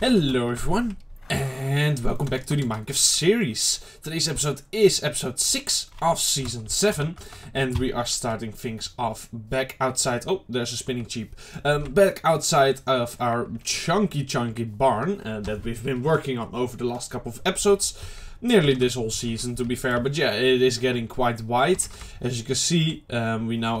Hello everyone, and welcome back to the Minecraft series. Today's episode is episode 6 of season 7, and we are starting things off back outside, oh there's a spinning sheep, um, back outside of our chunky chunky barn uh, that we've been working on over the last couple of episodes. Nearly this whole season to be fair, but yeah, it is getting quite wide. As you can see, um, we now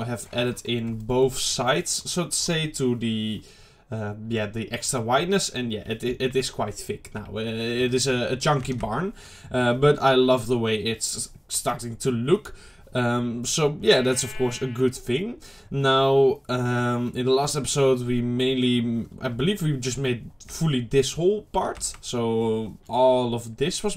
have added in both sides, so to say, to the uh, yeah, the extra wideness, and yeah, it, it, it is quite thick now. Uh, it is a, a chunky barn, uh, but I love the way it's starting to look. Um, so yeah, that's of course a good thing. Now, um, in the last episode, we mainly, I believe we just made fully this whole part. So all of this was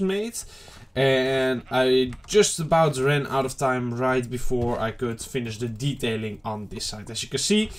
made. And I just about ran out of time right before I could finish the detailing on this side. As you can see,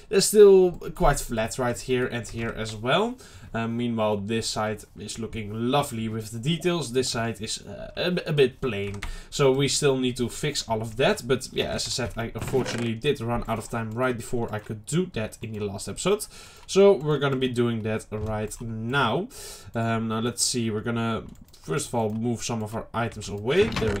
it's still quite flat right here and here as well. Uh, meanwhile, this side is looking lovely with the details. This side is uh, a, a, bit plain. So we still need to fix all of that. But yeah, as I said, I unfortunately did run out of time right before I could do that in the last episode. So we're going to be doing that right now. Um, now let's see, we're going to first of all move some of our items away. There we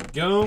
go.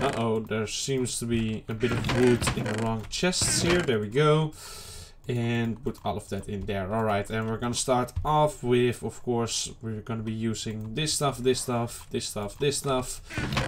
Uh-oh, there seems to be a bit of wood in the wrong chests here. There we go and put all of that in there. All right and we're gonna start off with of course we're gonna be using this stuff this stuff this stuff this stuff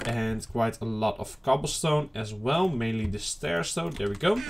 and quite a lot of cobblestone as well mainly the stairs though there we go.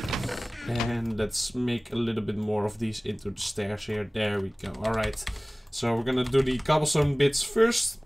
And let's make a little bit more of these into the stairs here. There we go. All right so we're gonna do the cobblestone bits first.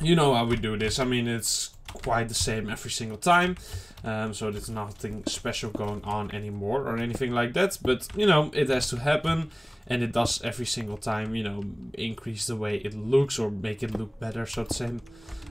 You know how we do this. I mean it's quite the same every single time um, so there's nothing special going on anymore or anything like that. But, you know, it has to happen. And it does every single time, you know, increase the way it looks or make it look better, so to say.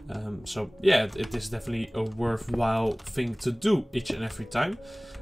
Um, so yeah, it, it is definitely a worthwhile thing to do each and every time.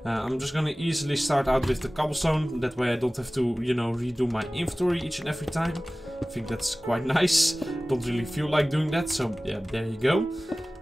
Uh, I'm just gonna easily start out with the cobblestone. That way I don't have to, you know, redo my inventory each and every time. I think that's quite nice. Don't really feel like doing that. So yeah, there you go.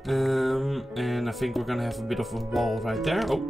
Um, and I think we're gonna have a bit of a wall right there. Oh.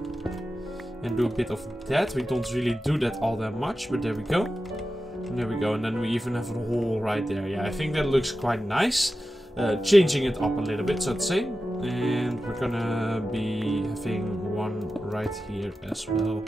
And do a bit of that. We don't really do that all that much, but there we go. And there we go. And then we even have a hole right there. Yeah, I think that looks quite nice. Uh, changing it up a little bit, so to say. And we're gonna be having one right here as well.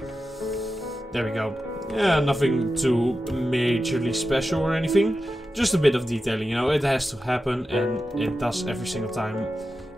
There we go. Yeah, nothing too majorly special or anything. Just a bit of detailing, you know, it has to happen and it does every single time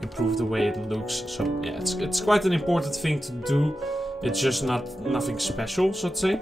improve the way it looks. So yeah, it's, it's quite an important thing to do. It's just not nothing special, so to say.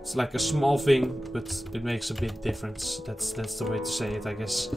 It's like a small thing, but it makes a big difference. That's that's the way to say it, I guess.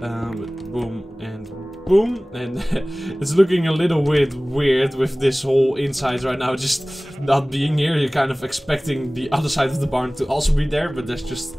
Um, boom and boom, and it's looking a little bit weird with this whole inside right now just not being here. You're kind of expecting the other side of the barn to also be there, but that's just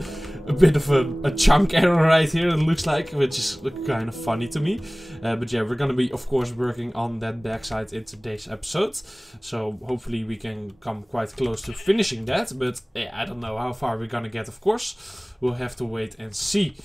a bit of a, a chunk error right here, it looks like, which is kind of funny to me. Uh, but yeah, we're gonna be, of course, working on that backside in today's episode. So hopefully we can come quite close to finishing that. But yeah, I don't know how far we're gonna get, of course. We'll have to wait and see.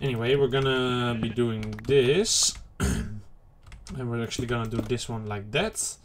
Anyway, we're gonna be doing this. and we're actually gonna do this one like that.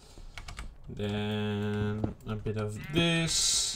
Then a bit of this.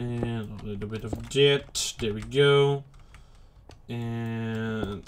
And a little bit of jet. There we go. And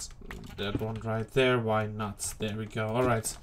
that one right there. Why not? There we go. Alright.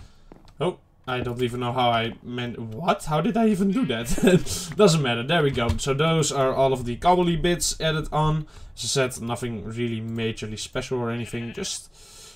Oh, I don't even know how I meant... What? How did I even do that? Doesn't matter. There we go. So those are all of the cobbly bits added on. As I said, nothing really majorly special or anything. Just,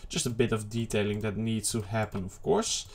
just a bit of detailing that needs to happen, of course.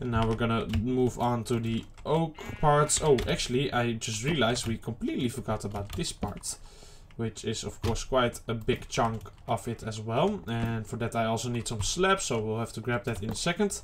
And now we're gonna move on to the oak parts. Oh, actually, I just realized we completely forgot about this part. Which is, of course, quite a big chunk of it as well. And for that I also need some slabs, so we'll have to grab that in a second.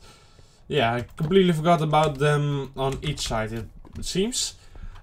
Yeah, I completely forgot about them on each side, it, seems.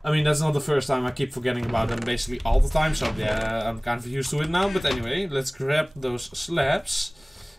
I mean, that's not the first time I keep forgetting about them basically all the time. So yeah, I'm kind of used to it now. But anyway, let's grab those slabs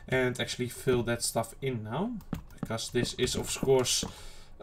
and actually fill that stuff in now because this is of course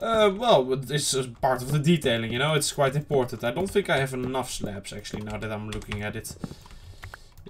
uh, well, this is part of the detailing, you know, it's quite important. I don't think I have enough slabs, actually, now that I'm looking at it.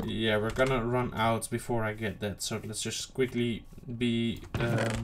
Yeah, we're gonna run out before I get that, so let's just quickly be, um,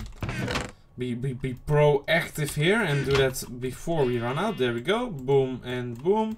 be, be, be proactive here and do that before we run out. There we go, boom and boom.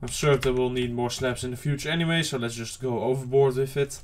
I'm sure that we'll need more slabs in the future anyway, so let's just go overboard with it.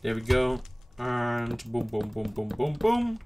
There we go. And boom, boom, boom, boom, boom, boom.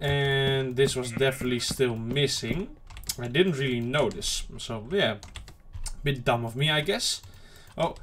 And this was definitely still missing. I didn't really notice. So, yeah. Bit dumb of me, I guess. Oh.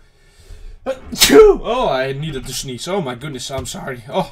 Oh, I needed to sneeze. Oh my goodness, I'm sorry. Oh.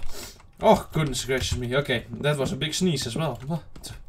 Oh, goodness gracious me. Okay, that was a big sneeze as well.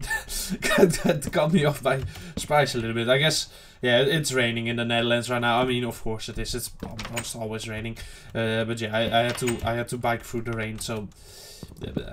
that got me off by spice a little bit. I guess, yeah, it's raining in the Netherlands right now. I mean, of course it is. It's almost always raining. Uh, but yeah, I, I, had to I had to bike through the rain, so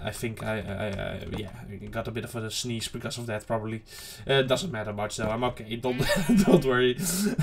I think I, I, I, yeah got a bit of a sneeze because of that probably. Uh, doesn't matter much though. I'm okay. Don't don't worry.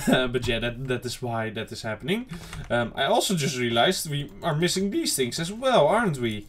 Uh, but yeah, that that is why that is happening. Um, I also just realized we are missing these things as well, aren't we?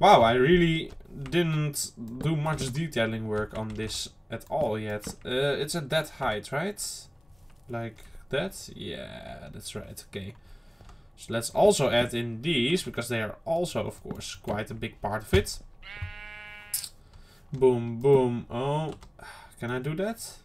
Wow, I really didn't do much detailing work on this at all yet. Uh, it's at that height, right? Like that? Yeah, that's right. Okay. So let's also add in these, because they are also, of course, quite a big part of it. Boom, boom. Oh, can I do that?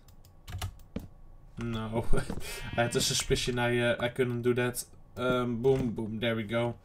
No, I had a suspicion I uh, I couldn't do that. Um, boom, boom, there we go.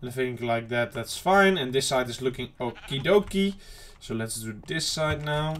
And I think like that, that's fine. And this side is looking okie dokie. So let's do this side now.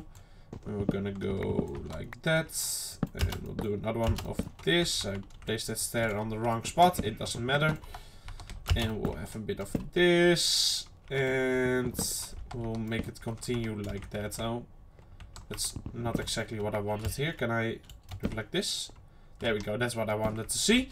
We're gonna go like that. And we'll do another one of this. I placed that stair on the wrong spot. It doesn't matter. And we'll have a bit of this. And we'll make it continue like that. Oh, that's not exactly what I wanted here. Can I do it like this? There we go. That's what I wanted to see.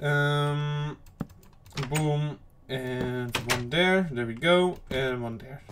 Um, boom. And one there. There we go. And one there.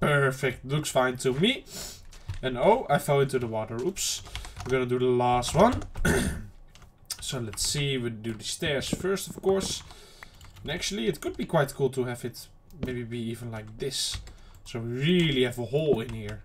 Perfect. Looks fine to me. And oh, I fell into the water. Oops. We're gonna do the last one. so let's see. We do the stairs first, of course. And actually, it could be quite cool to have it maybe be even like this. So we really have a hole in here.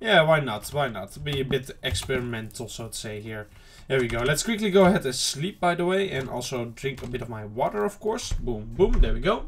Yeah, why not? Why not? Be a bit experimental, so to say, here. There we go. Let's quickly go ahead and sleep, by the way. And also drink a bit of my water, of course. Boom, boom. There we go.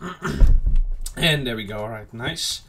And there we go. Alright, nice.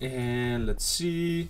And let's see.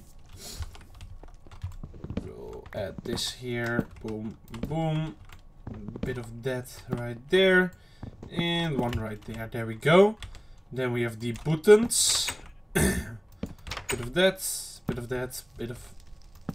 We'll add this here. Boom, boom. Bit of that right there. And one right there. There we go. Then we have the buttons. bit of that. Bit of that. Bit of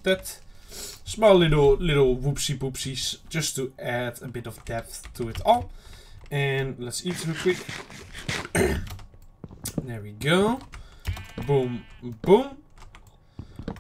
that. Small little little whoopsie poopsies just to add a bit of depth to it all. And let's eat real quick. there we go. Boom, boom.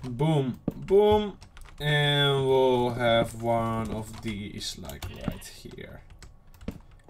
Boom, boom. And we'll have one of these like right here.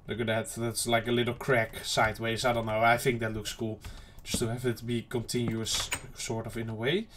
Look at that. That's like a little crack sideways. I don't know. I think that looks cool. Just to have it be continuous sort of in a way.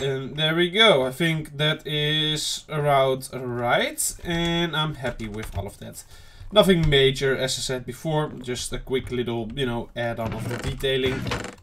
And there we go. I think that is around right. And I'm happy with all of that. Nothing major, as I said before, just a quick little, you know, add-on of the detailing,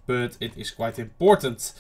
but it is quite important.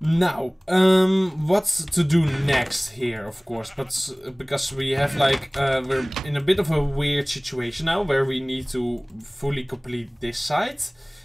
Now, um, what to do next here, of course, but because we have like, uh, we're in a bit of a weird situation now, where we need to fully complete this side.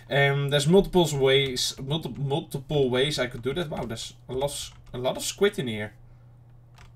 Um, there's multiple ways, multi multiple ways I could do that. Wow, there's a lot, a lot of squid in here.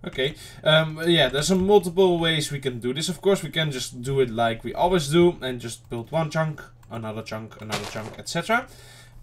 Okay, um, yeah, there's some multiple ways we can do this. Of course, we can just do it like we always do and just build one chunk, another chunk, another chunk, etc.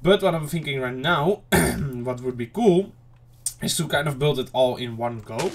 But what I'm thinking right now, what would be cool, is to kind of build it all in one go.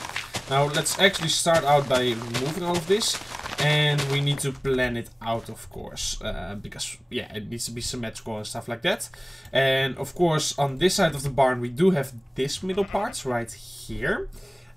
Now, let's actually start out by removing all of this. And we need to plan it out, of course. Uh, because, yeah, it needs to be symmetrical and stuff like that. And, of course, on this side of the barn, we do have this middle part right here.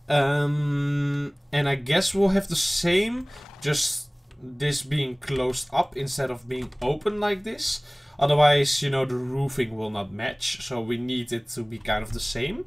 Um, and I guess we'll have the same, just this being closed up instead of being open like this. Otherwise, you know, the roofing will not match, so we need it to be kind of the same.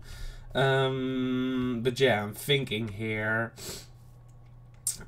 Um, but yeah, I'm thinking here...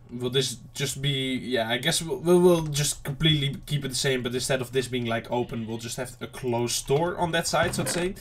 Will this just be... Yeah, I guess we'll, we'll just completely keep it the same, but instead of this being like open, we'll just have a closed door on that side, so to say.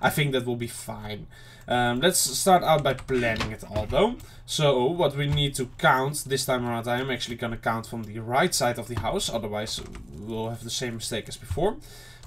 I think that will be fine. Um, let's start out by planning it all though. So what we need to count this time around, I am actually going to count from the right side of the house, otherwise we'll have the same mistake as before.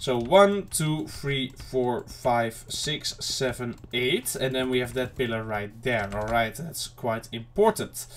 So 1, 2, 3, 4, 5, 6, 7, 8. And then we have that pillar right there. Alright, that's quite important.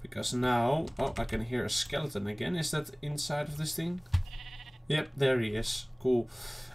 Because now... Oh, I can hear a skeleton again. Is that inside of this thing? Yep, there he is. Cool.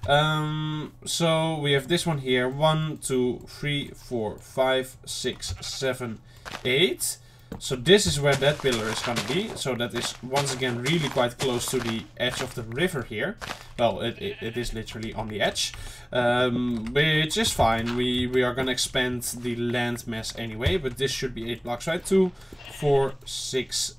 Um, so we have this one here. 1, 2, 3, 4, 5, 6, 7, 8. So this is where that pillar is going to be. So that is once again really quite close to the edge of the river here. Well, it, it, it is literally on the edge. Um, which is fine. We, we are going to expand the land mass anyway. But this should be 8 blocks, right? 2, 4, 6,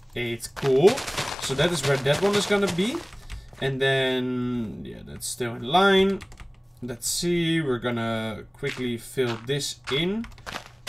8. Cool. So that is where that one is going to be. And then, yeah, that's still in line. Let's see. We're to quickly fill this in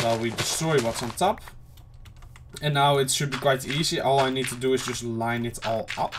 while we destroy what's on top. And now it should be quite easy. All I need to do is just line it all up.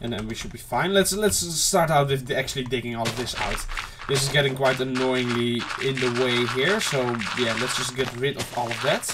And then we should be fine. Let's let's start out with actually digging all of this out. This is getting quite annoyingly in the way here. So yeah, let's just get rid of all of that.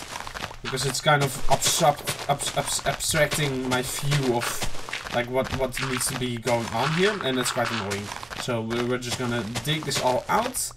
Because it's kind of abstract, ab ab abstracting my view of like what, what needs to be going on here. And that's quite annoying. So we're just gonna dig this all out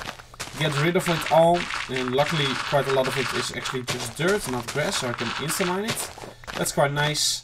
get rid of it all. And luckily quite a lot of it is actually just dirt, not grass, so I can insta-mine it. That's quite nice.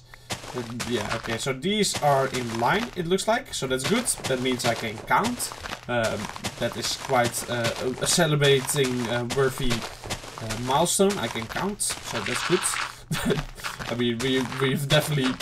But yeah, okay, so these are in line, it looks like. So that's good. That means I can count. Um, that is quite uh, a celebrating uh, worthy uh, milestone. I can count, so that's good. I mean, we, we've definitely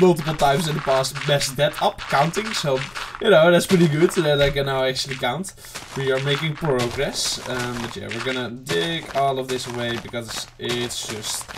multiple times in the past messed that up counting, so you know, that's pretty good that I can now actually count. We are making progress. Um, but yeah, we're gonna dig all of this away because it's just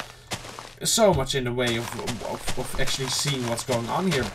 so much in the way of, of, of actually seeing what's going on here.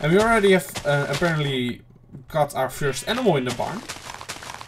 And we already have uh, apparently got our first animal in the barn.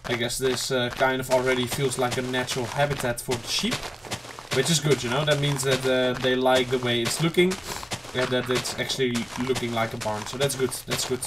I guess this uh, kind of already feels like a natural habitat for the sheep. Which is good, you know, that means that uh, they like the way it's looking. And that it's actually looking like a barn, so that's good, that's good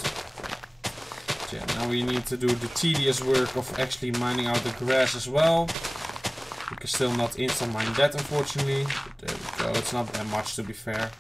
yeah, now we need to do the tedious work of actually mining out the grass as well. We can still not insta mine that unfortunately. But there we go, it's not that much to be fair.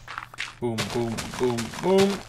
Boom, boom, boom, boom.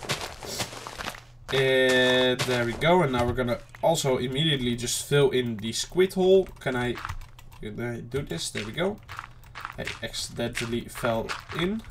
And there we go, and now we're gonna also immediately just fill in the squid hole. Can I, can I do this? There we go. I accidentally fell in.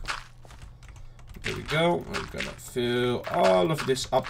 There we go. We're gonna fill all of this up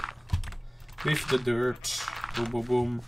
with the dirt. Boom, boom, boom.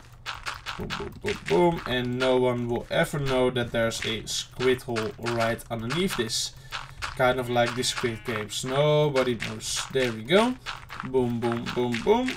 Boom, boom, boom, boom. And no one will ever know that there's a squid hole right underneath this. Kind of like the Squid Games. Nobody knows. There we go. Boom, boom, boom, boom.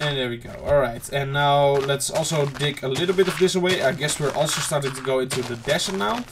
And there we go. Alright, and now let's also dig a little bit of this away. I guess we're also starting to go into the desert now.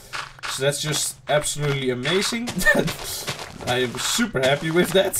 So that's just absolutely amazing. I am super happy with that.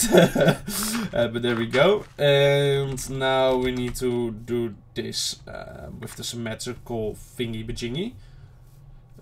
uh, but there we go. And now we need to do this uh, with the symmetrical thingy bajingy.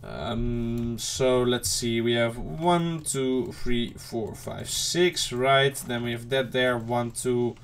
Um, so let's see, we have one, two, three, four, five, six, right? Then we have that there, one, two,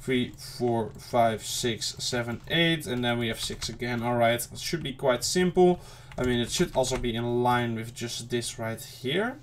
three, four, five, six, seven, eight, and then we have six again. All right, it should be quite simple. I mean, it should also be in line with just this right here.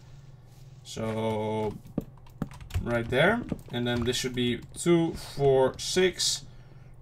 So right there. And then this should be two, four, six,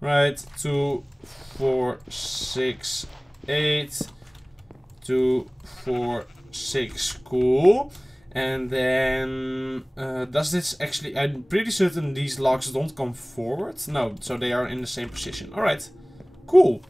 right? Two, four, six, eight, two, four, six. Cool. And then, uh, does this actually, I'm pretty certain these logs don't come forward. No, so they are in the same position. Alright, cool.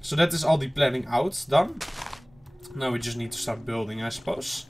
So that is all the planning out done. Now we just need to start building, I suppose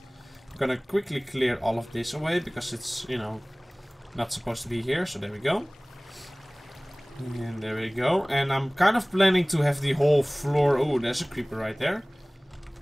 gonna quickly clear all of this away because it's, you know, not supposed to be here. So there we go. And there we go. And I'm kind of planning to have the whole floor... Oh, there's a creeper right there.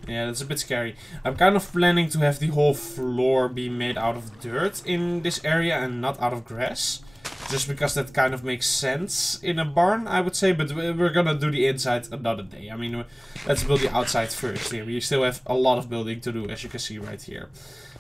Yeah, that's a bit scary. I'm kind of planning to have the whole floor be made out of dirt in this area and not out of grass. Just because that kind of makes sense in a barn, I would say. But we're gonna do the inside another day. I mean, let's build the outside first here. We still have a lot of building to do, as you can see right here.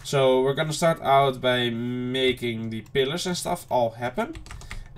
So we're gonna start out by making the pillars and stuff all happen.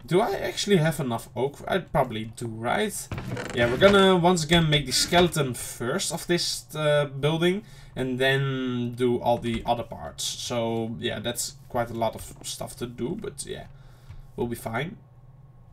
do I actually have enough oak? I probably do, right? Yeah, we're gonna once again make the skeleton first of this uh, building and then do all the other parts. So yeah, that's quite a lot of stuff to do, but yeah, we'll be fine.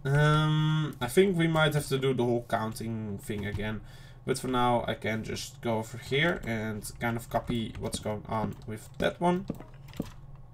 Um, I think we might have to do the whole counting thing again. But for now, I can just go over here and kind of copy what's going on with that one.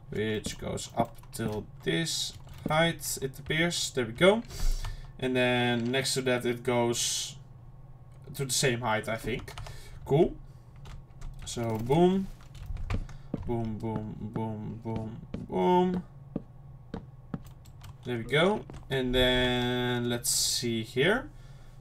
Which goes up till this height, it appears. There we go. And then next to that, it goes to the same height, I think. Cool. So, boom. Boom, boom, boom, boom, boom. There we go. And then let's see here.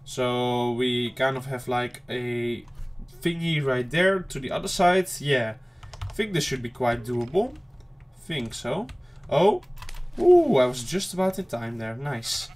So we kind of have like a thingy right there to the other side. Yeah, I think this should be quite doable. Think so. Oh, ooh, I was just about in time there. Nice.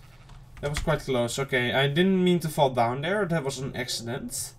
That was quite close. Okay, I didn't mean to fall down there. That was an accident.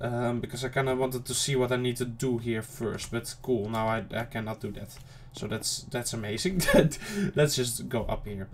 Um, because I kind of wanted to see what I need to do here first. But cool, now I, I cannot do that. So that's that's amazing. That Let's just go up here.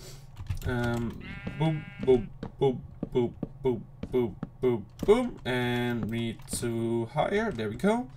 Um, boom, boom, boom, boom, boom, boom, boom, boom. And we need to higher. There we go.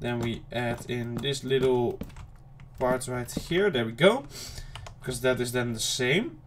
Then we add in this little part right here. There we go. Because that is then the same.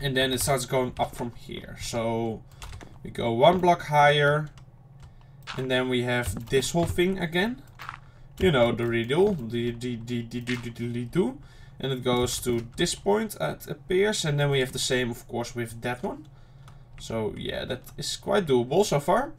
And then it starts going up from here. So we go one block higher. And then we have this whole thing again. You know, the riddle. The, the, the, the, the, the, and it goes to this point, it appears. And then we have the same, of course, with that one. So, yeah, that is quite doable so far.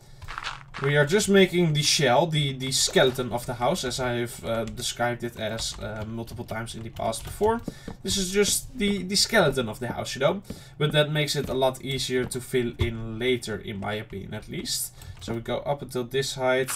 We are just making the shell, the, the skeleton of the house, as I've uh, described it as uh, multiple times in the past before. This is just the, the skeleton of the house, you know. But that makes it a lot easier to fill in later, in my opinion, at least. So we go up until this height.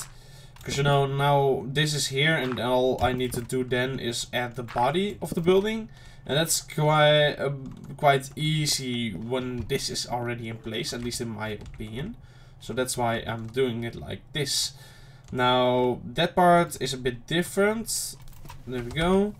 Because you know, now this is here and all I need to do then is add the body of the building. And that's quite, uh, quite easy when this is already in place, at least in my opinion. So that's why I'm doing it like this. Now, that part is a bit different. There we go.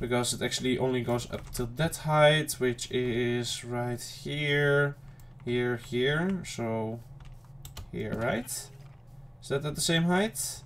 Because it actually only goes up to that height, which is right here, here, here. So, here, right? Is that at the same height?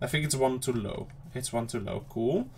I think it's one too low. It's one too low. Cool.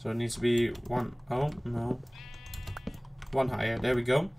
So it needs to be one... Oh, no. One higher. There we go.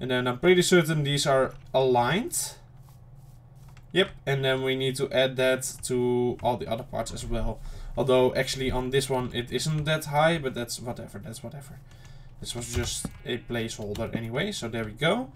And then I'm pretty certain these are aligned. Yep. And then we need to add that to all the other parts as well. Although actually on this one it isn't that high. But that's whatever. That's whatever. This was just a placeholder anyway. So there we go.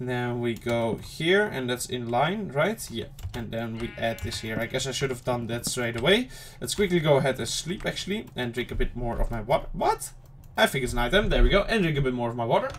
Then we go here, and that's in line, right? Yeah. And then we add this here. I guess I should have done that straight away. Let's quickly go ahead and sleep, actually. And drink a bit more of my water. What? I think it's an item. There we go. And drink a bit more of my water.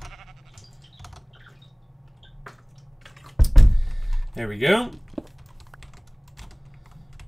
There we go.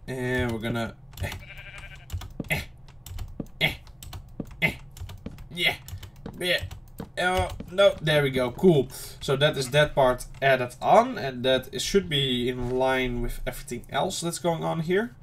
And we're gonna... Eh, eh, eh, eh, yeah, yeah. Oh, no, there we go, cool. So that is that part added on, and that it should be in line with everything else that's going on here.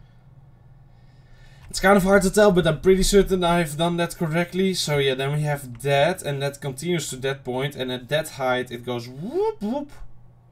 It's kind of hard to tell, but I'm pretty certain I've done that correctly. So yeah, then we have that, and that continues to that point, and at that height it goes whoop whoop.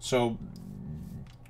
So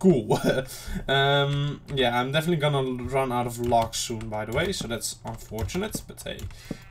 cool. um, yeah, I'm definitely gonna run out of logs soon, by the way, so that's unfortunate, but hey,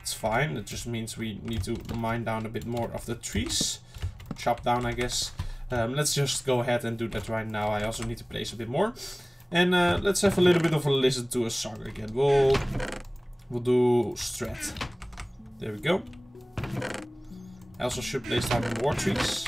it's fine. It just means we need to mine down a bit more of the trees. Chop down, I guess. Um, let's just go ahead and do that right now. I also need to place a bit more. And uh, let's have a little bit of a listen to a song again. We'll, we'll do Strad. There we go. I also should place down more trees.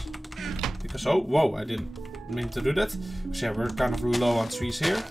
Because, oh, whoa, I didn't mean to do that. Yeah, we're kind of low on trees here.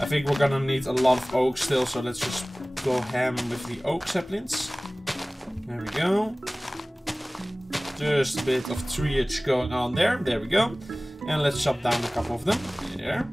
I think we're gonna need a lot of oak still, so let's just go ham with the oak saplings. There we go. Just a bit of treeage going on there. There we go. And let's chop down a couple of them. There.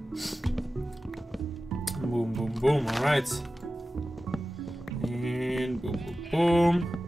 Boom, boom, boom. Alright. And boom, boom, boom.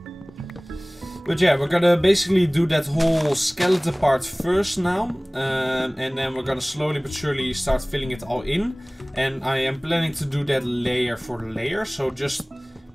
But yeah, we're gonna basically do that whole skeleton part first now. Um, and then we're gonna slowly but surely start filling it all in. And I am planning to do that layer for layer. So just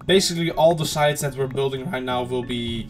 basically all the sides that we're building right now will be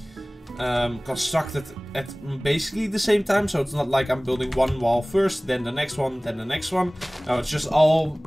um, constructed at basically the same time. So it's not like I'm building one wall first, then the next one, then the next one. No, it's just all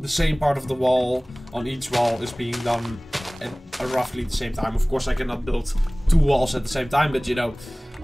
the same part of the wall on each wall is being done roughly the same time. Of course, I cannot build two walls at the same time, but you know,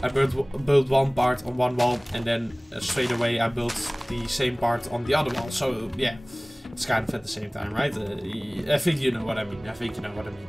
I build, build one part on one wall and then uh, straight away I built the same part on the other wall. So yeah, it's kind of at the same time, right? Uh, I think you know what I mean. I think you know what I mean.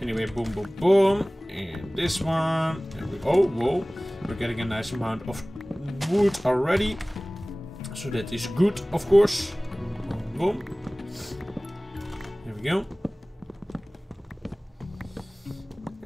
Anyway, boom, boom, boom. And this one. And we, oh, whoa. We're getting a nice amount of wood already. So that is good, of course. Boom. There we go.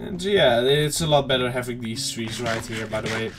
And yeah, it's a lot better having these trees right here, by the way.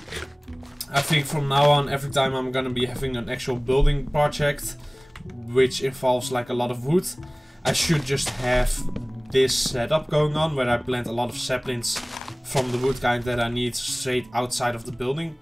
I think from now on, every time I'm gonna be having an actual building project, which involves like a lot of wood, I should just have this setup going on, where I plant a lot of saplings from the wood kind that I need straight outside of the building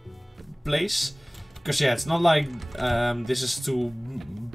place. Because yeah, it's not like um, this is too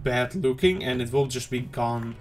bad looking, and it will just be gone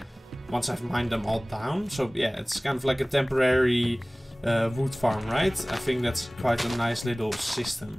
once I've mined them all down. So yeah, it's kind of like a temporary uh, wood farm, right? I think that's quite a nice little system.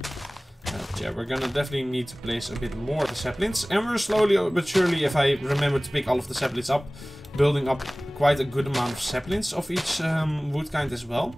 Uh, yeah, we're gonna definitely need to place a bit more of the saplings. And we're slowly but surely, if I remember to pick all of the saplings up, building up quite a good amount of saplings of each um, wood kind as well.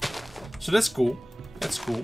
So that's cool. That's cool.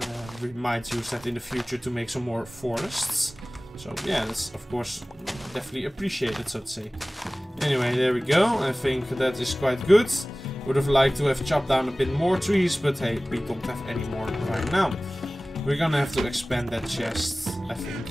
Uh, we might use that in the future to make some more forests. So yeah, that's of course definitely appreciated, so to say. Anyway, there we go. I think that is quite good. Would have liked to have chopped down a bit more trees, but hey, we don't have any more right now. We're gonna have to expand that chest, I think.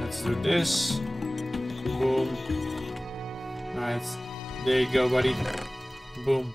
Let's do this. Boom. Right. There you go, buddy. Boom.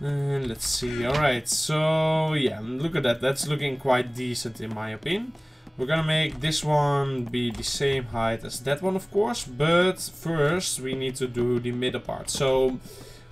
And let's see. Alright, so yeah, look at that. That's looking quite decent in my opinion. We're gonna make this one be the same height as that one, of course. But first, we need to do the middle part. So,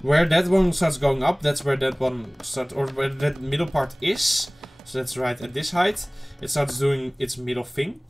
where that one starts going up, that's where that one starts, or where that middle part is. So that's right at this height. It starts doing its middle thing.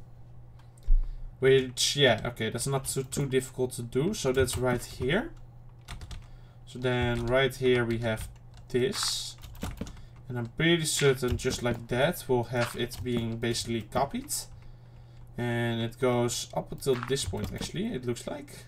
Which, yeah, okay, that's not too, too difficult to do. So that's right here. So then right here we have this. And I'm pretty certain just like that we'll have it being basically copied. And it goes up until this point actually, it looks like.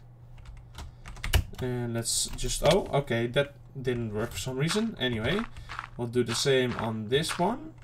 And let's just, oh, okay, that didn't work for some reason. Anyway, we'll do the same on this one.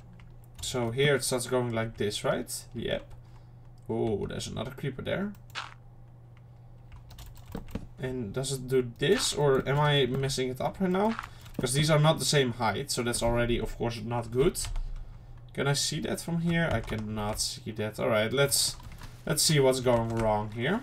So here it starts going like this, right? Yep. Oh, there's another creeper there. And does it do this, or am I messing it up right now? Because these are not the same height, so that's already, of course, not good. Can I see that from here? I cannot see that. Alright, let's let's see what's going wrong here.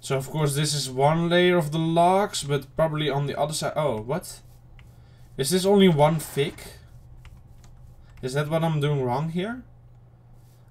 So, of course, this is one layer of the logs, but probably on the other side... Oh, what? Is this only one thick? Is that what I'm doing wrong here?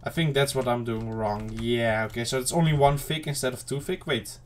I think that's what I'm doing wrong. Yeah, okay, so it's only one thick instead of two thick. Wait.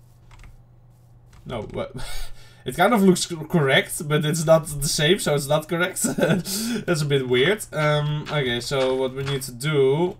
No, what? It kind of looks correct, but it's not the same, so it's not correct. That's a bit weird. Um, okay, so what we need to do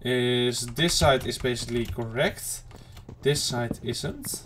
is this side is basically correct. This side isn't.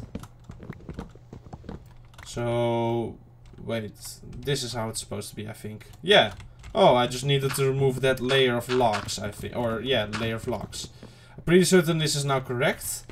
So, wait, this is how it's supposed to be, I think. Yeah. Oh, I just needed to remove that layer of logs, I think. Or, yeah, layer of logs. I'm pretty certain this is now correct.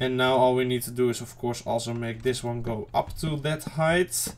And now all we need to do is of course also make this one go up to that height.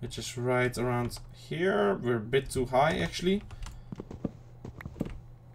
Which is right around here. We're a bit too high actually.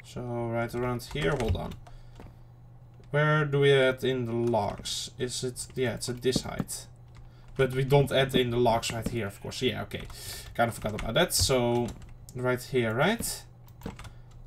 So right around here, hold on. Where do we add in the logs? Is it, yeah, it's at this height. But we don't add in the logs right here, of course. Yeah, okay. Kind of forgot about that. So, right here, right?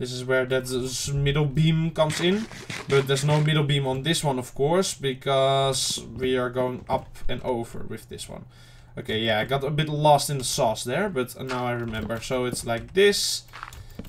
This is where that middle beam comes in. But there's no middle beam on this one, of course, because we are going up and over with this one. Okay, yeah, I got a bit lost in the sauce there, but now I remember. So it's like this,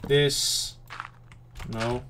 this, no,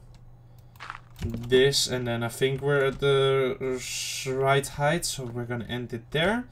this, and then I think we're at the right height, so we're gonna end it there.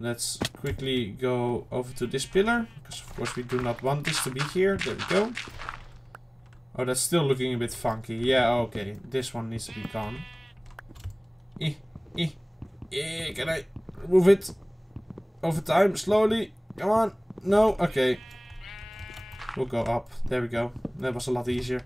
Let's quickly go over to this pillar, because of course we do not want this to be here. There we go. Oh, that's still looking a bit funky. Yeah, okay. This one needs to be gone. Eh, eh, eh, can I move it? over time, slowly. Come on. No, okay. We'll go up. There we go. That was a lot easier.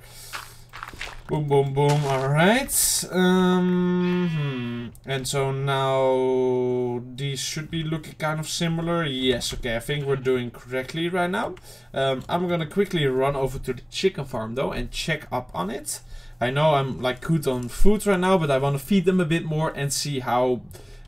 Boom, boom, boom. Alright. Um, hmm. And so now these should be looking kind of similar. Yes, okay. I think we're doing correctly right now. Um, I'm gonna quickly run over to the chicken farm though and check up on it. I know I'm like good on food right now, but I want to feed them a bit more and see how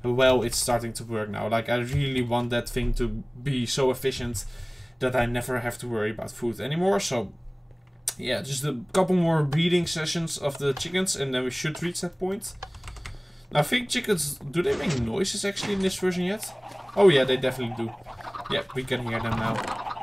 well it's starting to work now. Like I really want that thing to be so efficient that I never have to worry about food anymore. So yeah, just a couple more breeding sessions of the chickens and then we should reach that point. I think chickens, do they make noises actually in this version yet? Oh yeah, they definitely do. Yeah, we can hear them now.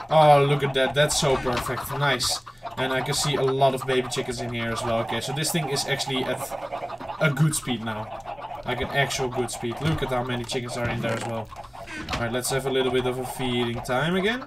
Oh, look at that. That's so perfect. Nice. And I can see a lot of baby chickens in here as well. Okay, so this thing is actually at a good speed now. Like an actual good speed. Look at how many chickens are in there as well. Alright, let's have a little bit of a feeding time again.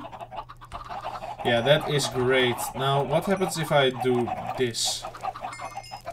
Yeah, that is great. Now, what happens if I do this?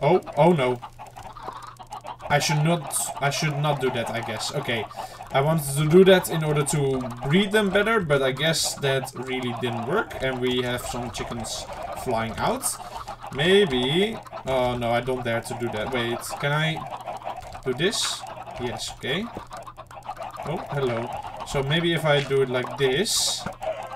Oh, oh no. I should not, I should not do that, I guess. Okay, I wanted to do that in order to breed them better, but I guess that really didn't work. And we have some chickens flying out. Maybe... Oh, no, I don't dare to do that. Wait, can I do this? Yes, okay. Oh, hello. So maybe if I do it like this...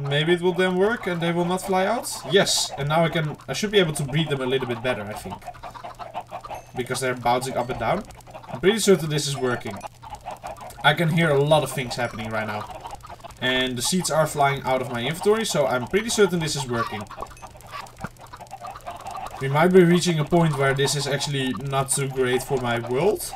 Maybe it will then work and they will not fly out? Yes, and now I can... I should be able to breed them a little bit better, I think. Because they're bouncing up and down. I'm pretty certain this is working. I can hear a lot of things happening right now. And the seeds are flying out of my inventory, so I'm pretty certain this is working. We might be reaching a point where this is actually not too great for my world.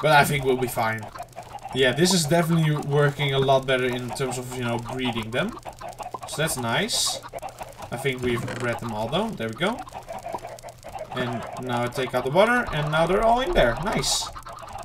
But I think we'll be fine. Yeah, this is definitely working a lot better in terms of, you know, breeding them. So that's nice. I think we've bred them all though. There we go. And now I take out the water, and now they're all in there. Nice.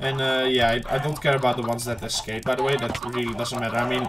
And uh, yeah, I, I, don't care about the ones that escape, by the way. That really doesn't matter. I mean,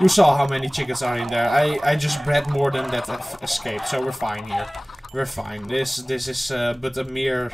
you saw how many chickens are in there. I, I just bred more than that escaped, so we're fine here. We're fine. This this is uh, but a mere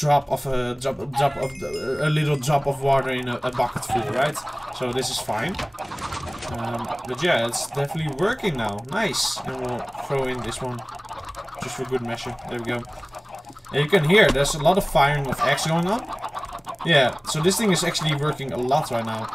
drop of a drop, drop of a little drop of water in a, a bucket full, right? So this is fine. Um, but yeah, it's definitely working now. Nice. And we'll throw in this one just for good measure. There we go. And you can hear there's a lot of firing of eggs going on. Yeah, so this thing is actually working a lot right now.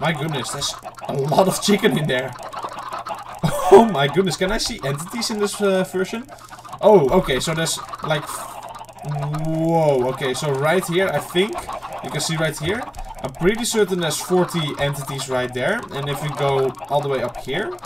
My goodness, there's a lot of chicken in there. Oh my goodness, can I see entities in this uh, version? Oh, okay, so there's like Whoa, okay, so right here, I think, you can see right here, I'm pretty certain there's 40 entities right there. And if we go all the way up here,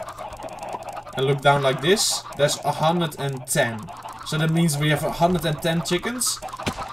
and look down like this, there's 110. So that means we have 110 chickens,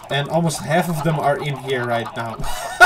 and almost half of them are in here right now.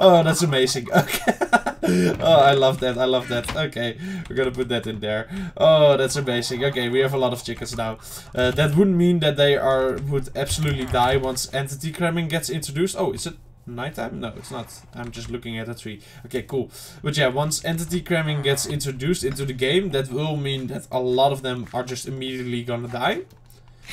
oh, that's amazing. Okay. oh, I love that. I love that. Okay, we're gonna put that in there. Oh, that's amazing. Okay, we have a lot of chickens now. Uh, that wouldn't mean that they are would absolutely die once entity cramming gets introduced. Oh, is it nighttime? No, it's not. I'm just looking at a tree. Okay, cool. But yeah, once entity cramming gets introduced into the game, that will mean that a lot of them are just immediately gonna die.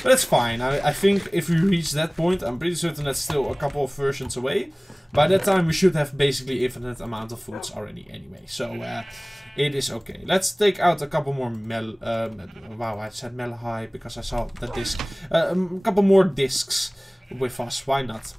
But that's fine. I, I think if we reach that point, I'm pretty certain that's still a couple of versions away. By that time, we should have basically infinite amount of foods already anyway. So, uh, it is okay. Let's take out a couple more mel... Um, wow, I said Mellohi because I saw the disc. Uh, um, a couple more discs with us. Why not?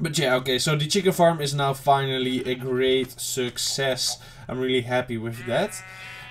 But yeah, okay, so the chicken farm is now finally a great success. I'm really happy with that.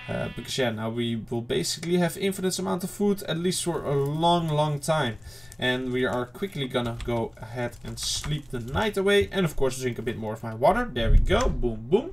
Uh, because yeah, now we will basically have infinite amount of food, at least for a long, long time. And we are quickly gonna go ahead and sleep the night away. And of course drink a bit more of my water. There we go. Boom, boom.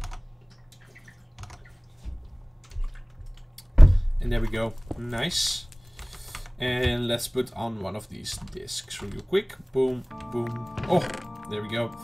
And there we go. Nice. And let's put on one of these discs real quick. Boom, boom. Oh, there we go.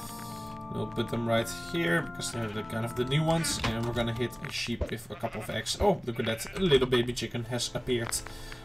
We'll put them right here because they're the kind of the new ones. And we're gonna hit a sheep with a couple of eggs. Oh, look at that. A little baby chicken has appeared.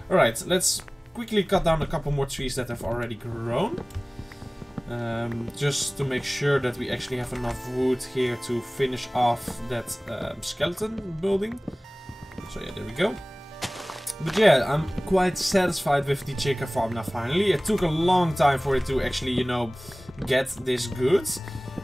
Alright, let's quickly cut down a couple more trees that have already grown. Um, just to make sure that we actually have enough wood here to finish off that um, skeleton building. So yeah, there we go. But yeah, I'm quite satisfied with the chicken farm now finally. It took a long time for it to actually, you know, get this goods,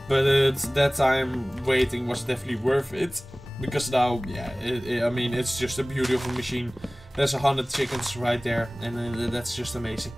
But uh, that time waiting was definitely worth it. Because now, yeah, it, it, I mean, it's just a beautiful machine. There's a hundred chickens right there. And uh, that's just amazing.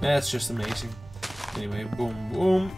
That's just amazing. Anyway, boom, boom.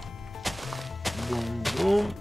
Boom, boom.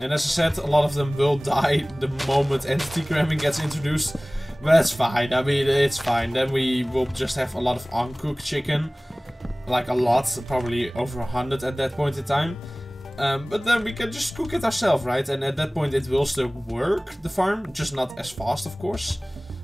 And as I said, a lot of them will die the moment entity cramming gets introduced. But that's fine. I mean, it's fine. Then we will just have a lot of uncooked chicken. Like a lot, probably over hundred at that point in time. Um, but then we can just cook it ourselves, right? And at that point it will still work, the farm. Just not as fast, of course.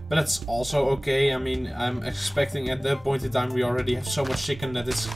But that's also okay. I mean, I'm expecting at that point in time we already have so much chicken that it's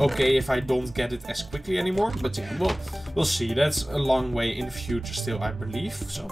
okay if I don't get it as quickly anymore. But yeah, we'll, we'll see. That's a long way in the future still, I believe. So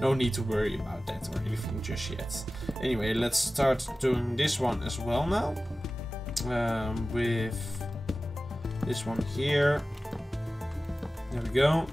no need to worry about that or anything just yet. Anyway, let's start doing this one as well now. Um, with this one here. There we go.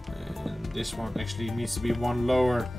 And this one actually needs to be one lower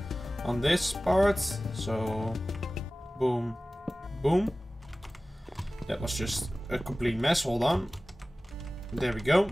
on this part. So, boom, boom. That was just a complete mess. Hold on. There we go.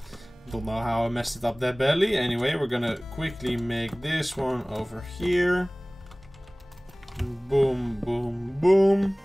Don't know how I messed it up that badly. Anyway, we're gonna quickly make this one over here. Boom, boom, boom.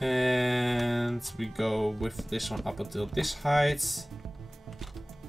And we go with this one up until this height.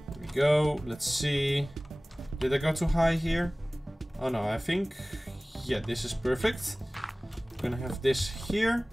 There we go. Let's see. Did I go too high here? Oh no, I think... Yeah, this is perfect. I'm gonna have this here.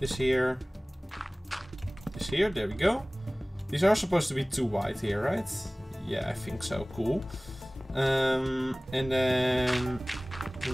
This here. This here. There we go. These are supposed to be too wide here, right? Yeah, I think so. Cool. Um, and then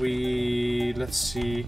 we, let's see,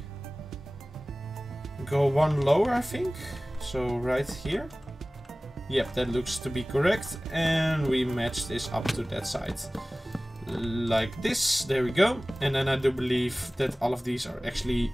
go one lower, I think. So right here. Yep, that looks to be correct. And we match this up to that side. Like this. There we go. And then I do believe that all of these are actually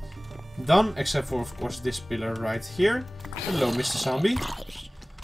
done. Except for, of course, this pillar right here. Hello, Mr. Zombie.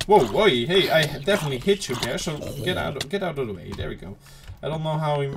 Whoa, whoa, hey, I definitely hit you there, so get out, get out of the way. There we go. I don't know how he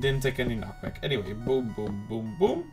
didn't take any knockback. Anyway, boom, boom, boom, boom.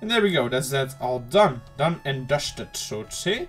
And there we go, that's that all done. Done and dusted, so to say.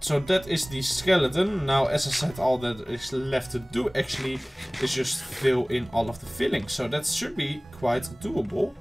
So that is the skeleton. Now, as I said, all that is left to do actually is just fill in all of the fillings. So that should be quite doable.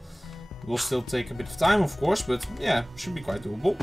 Will still take a bit of time, of course, but yeah, should be quite doable.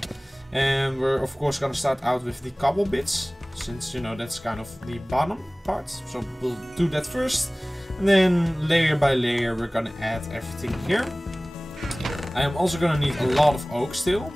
And we're of course gonna start out with the cobble bits, since you know that's kind of the bottom part. So we'll do that first. And then layer by layer we're gonna add everything here. I am also gonna need a lot of oak still.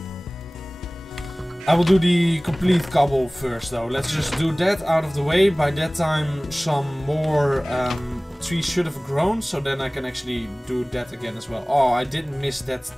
I will do the complete cobble first though. Let's just do that out of the way. By that time some more um, trees should have grown. So then I can actually do that again as well. Oh, I did miss that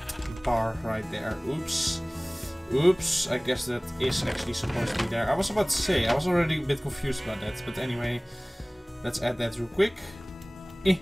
bar right there. Oops. Oops, I guess that is actually supposed to be there. I was about to say, I was already a bit confused about that. But anyway, let's add that real quick. Eh,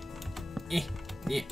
eh, eh,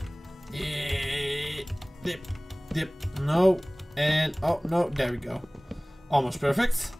eh, dip, dip, no, and, oh, no, there we go. Almost perfect.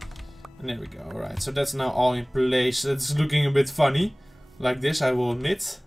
And there we go, alright, so that's now all in place. It's looking a bit funny, like this, I will admit.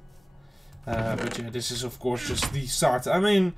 Uh, but yeah, this is of course just the start. I mean,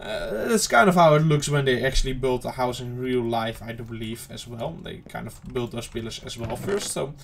uh, that's kind of how it looks when they actually build a house in real life, I do believe, as well. They kind of build those pillars as well first, so,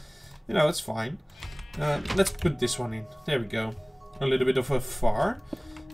you know, it's fine. Uh, let's put this one in. There we go. A little bit of a far.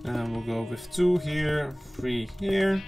And we'll go with two here, three here.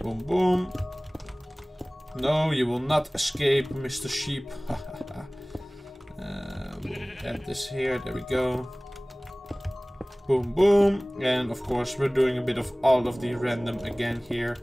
Boom, boom. No, you will not escape, Mr. Sheep. uh, we'll add this here. There we go. Boom, boom. And of course, we're doing a bit of all of the random again here.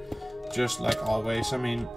Just like always. I mean,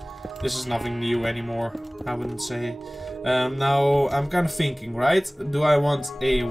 this is nothing new anymore, I wouldn't say. Um, now, I'm kind of thinking, right? Do I want a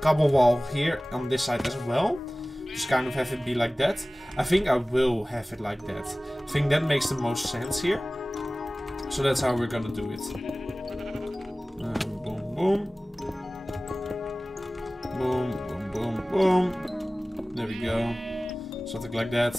cobble wall here on this side as well? Just kind of have it be like that. I think I will have it like that. I think that makes the most sense here. So that's how we're gonna do it. Um, boom, boom. Boom. Boom, boom, boom. There we go. Something like that.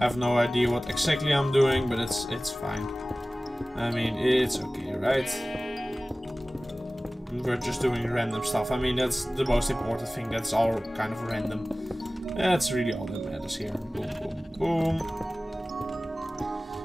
I have no idea what exactly I'm doing, but it's it's fine. I mean, it's okay, right? We're just doing random stuff. I mean, that's the most important thing. That's all kind of random. That's really all that matters here. Boom, boom, boom.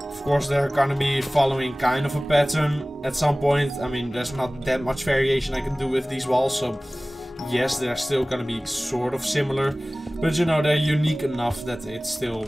Of course, they're gonna be following kind of a pattern at some point. I mean, there's not that much variation I can do with these walls, so yes, they're still gonna be sort of similar. But you know, they're unique enough that it still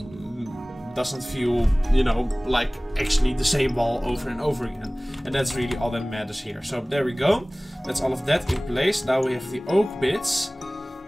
doesn't feel, you know, like actually the same wall over and over again. And that's really all that matters here. So there we go. That's all of that in place. Now we have the oak bits.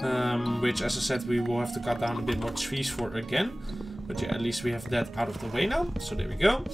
Um, which, as I said, we will have to cut down a bit more trees for again. But yeah, at least we have that out of the way now. So there we go.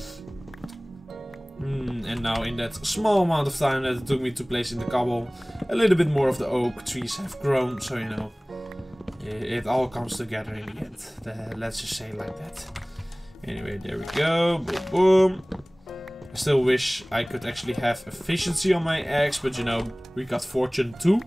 Mm, and now in that small amount of time that it took me to place in the cobble, a little bit more of the oak trees have grown. So, you know, it, all comes together in the end. The, let's just say like that. Anyway, there we go. Boom, boom. I still wish I could actually have efficiency on my axe, but you know, we got fortune too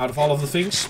out of all of the things.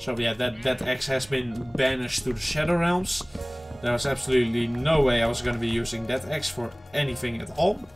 So yeah, that, that axe has been banished to the Shadow Realms. There was absolutely no way I was going to be using that axe for anything at all.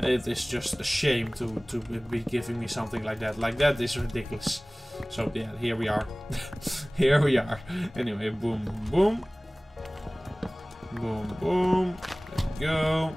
It is just a shame to, to be giving me something like that. Like that is ridiculous. So yeah, here we are. here we are. Anyway, boom, boom. Boom, boom. There we go.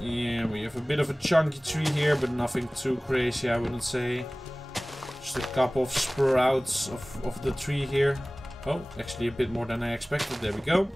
Yeah, we have a bit of a chunky tree here, but nothing too crazy, I wouldn't say. Just a couple of sprouts of, of the tree here. Oh, actually a bit more than I expected. There we go.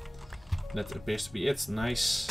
That appears to be it. Nice.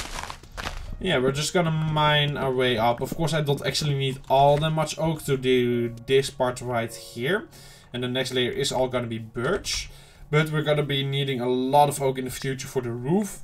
Yeah, we're just gonna mine our way up. Of course, I don't actually need all that much oak to do this part right here. And the next layer is all gonna be birch. But we're gonna be needing a lot of oak in the future for the roof.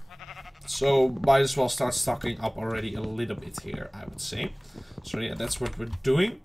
So might as well start stocking up already a little bit here, I would say. So yeah, that's what we're doing.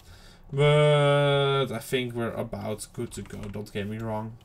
But I think we're about good to go, don't get me wrong.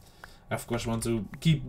I of course want to keep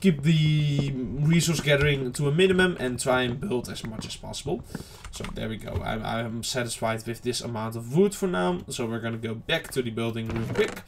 keep the resource gathering to a minimum and try and build as much as possible. So there we go. I'm, I'm satisfied with this amount of wood for now. So we're gonna go back to the building real quick.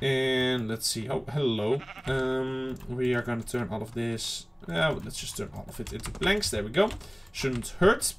And let's see. Oh, hello. Um, we are gonna turn all of this well, let's just turn all of it into planks. There we go. Shouldn't hurt.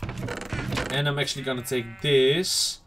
And I'm actually gonna take this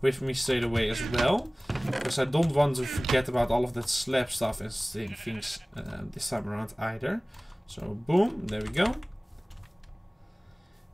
with me straight away as well. Because I don't want to forget about all of that slab stuff and things uh, this time around either. So boom, there we go.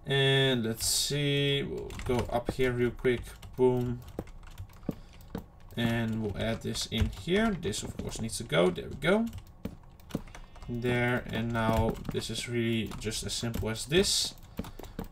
And let's see, we'll go up here real quick. Boom. And we'll add this in here. This of course needs to go. There we go. There and now this is really just as simple as this.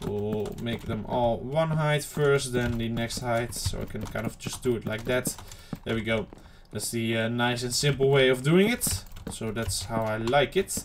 We'll make them all one height first then the next height so I can kind of just do it like that. There we go. That's the uh, nice and simple way of doing it. So that's how I like it.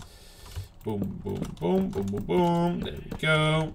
Boom boom boom boom boom boom. There we go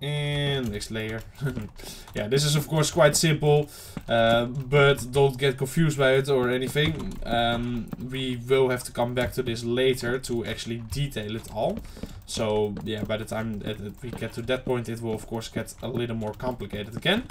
and next layer. yeah, this is of course quite simple, uh, but don't get confused by it or anything. Um, we will have to come back to this later to actually detail it all. So yeah, by the time that we get to that point, it will of course get a little more complicated again.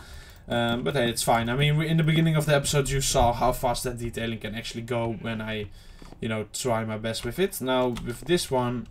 Um, but hey, it's fine. I mean, in the beginning of the episode, you saw how fast that detailing can actually go when I, you know, try my best with it. Now, with this one,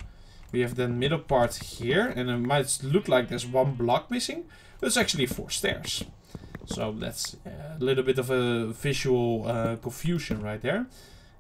we have the middle part here, and it might look like there's one block missing, but it's actually four stairs. So that's a little bit of a visual uh, confusion right there.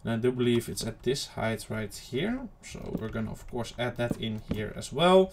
And I do believe it's at this height right here. So we're gonna of course add that in here as well.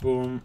Boom.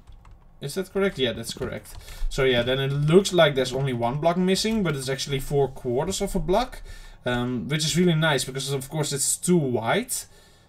Is that correct? Yeah, that's correct. So yeah, then it looks like there's only one block missing, but it's actually four quarters of a block. Um, which is really nice because of course it's too wide.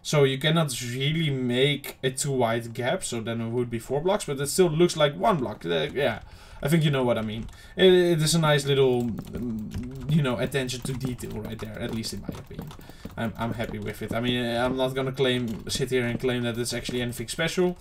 So you cannot really make a too wide gap, so then it would be four blocks, but it still looks like one block. Uh, yeah, I think you know what I mean. It, it is a nice little, um, you know, attention to detail right there, at least in my opinion. I'm, I'm happy with it. I mean, I'm not gonna claim, sit here and claim that it's actually anything special.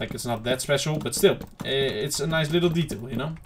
Like, it's not that special, but still, it's a nice little detail, you know?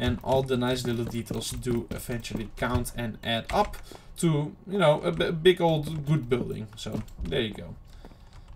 And all the nice little details do eventually count and add up to, you know, a big old good building. So, there you go.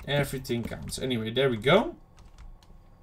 Everything counts. Anyway, there we go.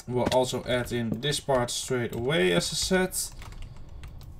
We'll also add in this part straight away, as I said.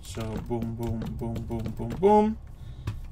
So, boom, boom, boom, boom, boom, boom.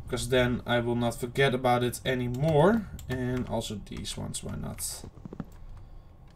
Because then I will not forget about it anymore. And also these ones, why not?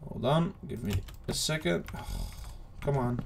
Hold on, give me a second. Oh, come on.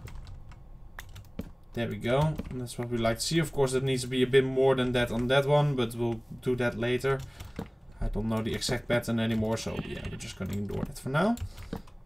There we go. That's what we like to see. Of course, it needs to be a bit more than that on that one, but we'll do that later. I don't know the exact pattern anymore, so yeah, we're just gonna ignore that for now.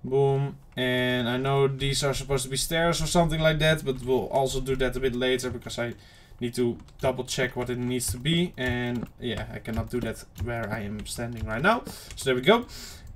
Boom. And I know these are supposed to be stairs or something like that, but we'll also do that a bit later because I need to double check what it needs to be. And yeah, I cannot do that where I am standing right now. So there we go.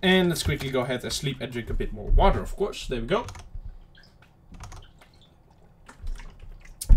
And let's quickly go ahead and sleep and drink a bit more water, of course. There we go.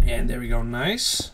And there we go, nice.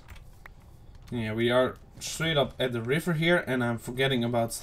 Yeah, we are straight up at the river here, and I'm forgetting about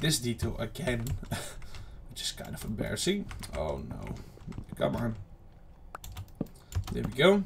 this detail again. which is kind of embarrassing. Oh no. Come on. There we go.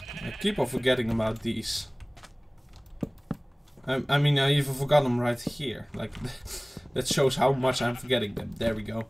I keep on forgetting about these. I, I mean, I even forgot them right here. Like, that shows how much I'm forgetting them. There we go.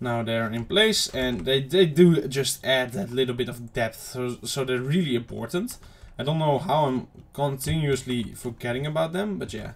Now they're in place and they, they do just add that little bit of depth. So, so they're really important. I don't know how I'm continuously forgetting about them, but yeah.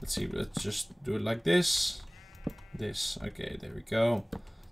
Let's see, let's just do it like this this. Okay, there we go.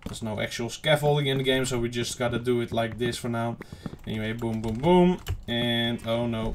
There's no actual scaffolding in the game, so we just gotta do it like this for now. Anyway, boom, boom, boom. And, oh no.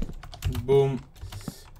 Boom.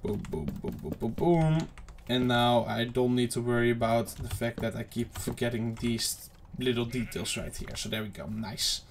Boom, boom, boom, boom, boom, boom. And now I don't need to worry about the fact that I keep forgetting these little details right here. So there we go. Nice.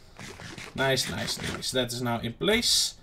Nice, nice, nice. That is now in place.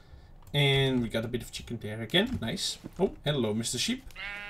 And we got a bit of chicken there again. Nice. Oh, hello, Mr. Sheep.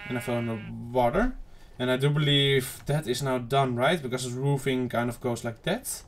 And I found the water. And I do believe that is now done, right? Because the roofing kind of goes like that.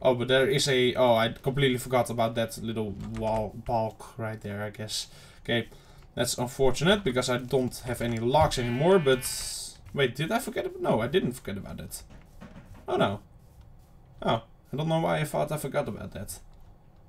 Oh, but there is a... Oh, I completely forgot about that little wall bulk right there, I guess. Okay, that's unfortunate because I don't have any logs anymore, but... Wait, did I forget about... No, I didn't forget about it. Oh, no. Oh, I don't know why I thought I forgot about that.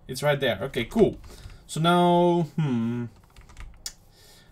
It's right there. Okay, cool. So now... Hmm...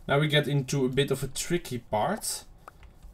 Now we get into a bit of a tricky part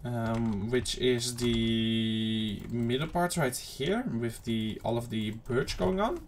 um, which is the middle part right here with the all of the birch going on.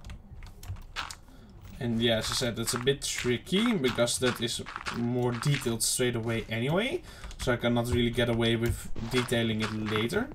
And yeah, as I said, it's a bit tricky because that is more detailed straight away anyway. So I cannot really get away with detailing it later.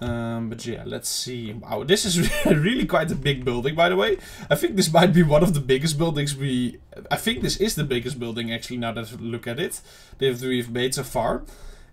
Um, but yeah, let's see. Wow, this is really quite a big building, by the way. I think this might be one of the biggest buildings we... I think this is the biggest building, actually, now that I look at it. That we've made so far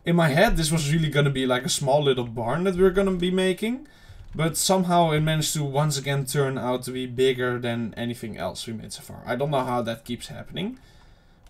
in my head this was really gonna be like a small little barn that we are gonna be making. But somehow it managed to once again turn out to be bigger than anything else we made so far. I don't know how that keeps happening.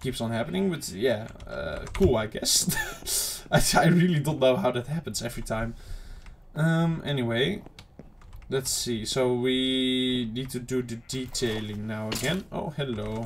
Keeps on happening, but yeah, uh, cool I guess. I, I really don't know how that happens every time. Um, anyway, let's see. So we need to do the detailing now again. Oh, hello.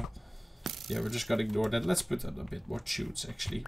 Yeah, we're just gonna ignore that. Let's put a bit more shoots actually.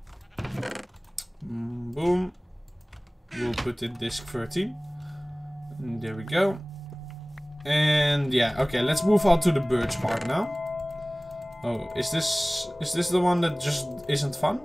Mm, boom. We'll put in disk 13. And there we go. And yeah, okay, let's move on to the birch part now. Oh, is this is this the one that just isn't fun?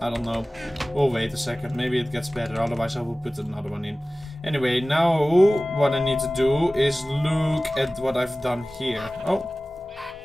I don't know. We'll wait a second. Maybe it gets better. Otherwise, I will put another one in. Anyway, now what I need to do is look at what I've done here. Oh,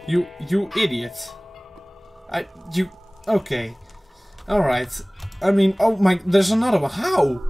you you idiot! I you okay? All right. I mean, oh my, there's another one. How?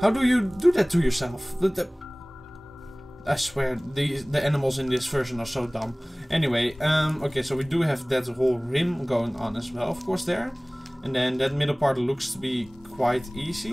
How do you do that to yourself? The, the, I swear, the, the animals in this version are so dumb. Anyway, um, okay, so we do have that whole rim going on as well, of course, there. And then that middle part looks to be quite easy.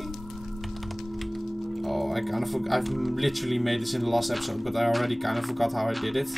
Oh, I kind of. I've literally made this in the last episode, but I already kind of forgot how I did it.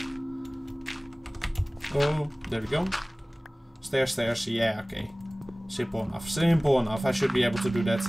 Oh, there we go. Stairs, stairs. Yeah, okay. Simple enough. Simple enough. I should be able to do that.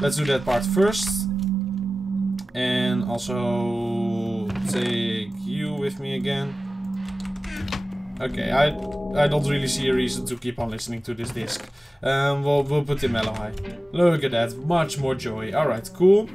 Let's do that part first. And also take you with me again. Okay, I I don't really see a reason to keep on listening to this disc. Um, we'll, we'll put the Mellohi. Look at that. Much more joy. Alright, cool.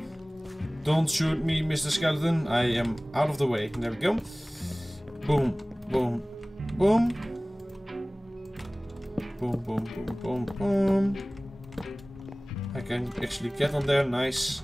Don't shoot me, Mr. Skeleton. I am out of the way. There we go. Boom, boom, boom. Boom, boom, boom, boom, boom. I can actually get on there, nice.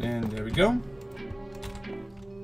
And there we go.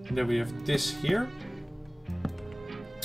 And then we have this here.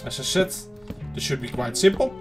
As I said, this should be quite simple.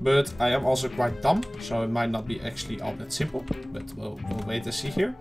But I am also quite dumb, so it might not be actually all that simple. But we'll, we'll wait and see here.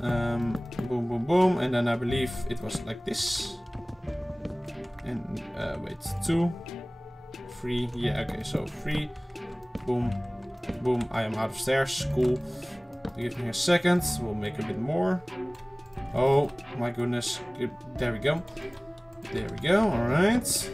Um, boom, boom, boom. And then I believe it was like this. And uh, wait, two. three. Yeah, okay, so three. Boom. Boom. I am out of stairs. Cool. Give me a second. We'll make a bit more. Oh my goodness. There we go. There we go. Alright.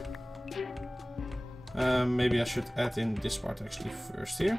Um, maybe I should add in this part actually first here.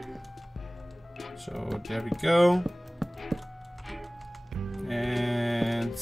So there we go. And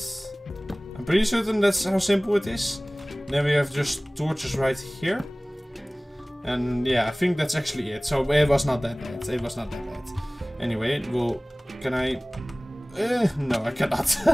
I'm pretty certain that's how simple it is. Then we have just torches right here. And yeah, I think that's actually it. So it was not that bad. It was not that bad. Anyway, well, can I... Eh, no, I cannot.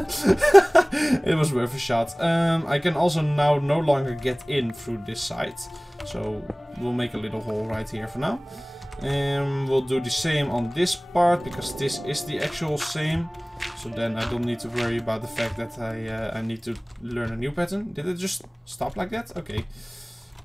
it was worth a shot. Um, I can also now no longer get in through this side. So we'll make a little hole right here for now. And we'll do the same on this part, because this is the actual same. So then I don't need to worry about the fact that I, uh, I need to learn a new pattern. Did it just stop like that? Okay,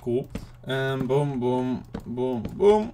cool. Um, boom, boom, boom, boom.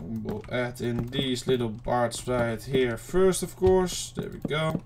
We'll add in these little parts right here first, of course. There we go.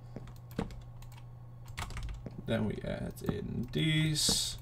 Then we add in these.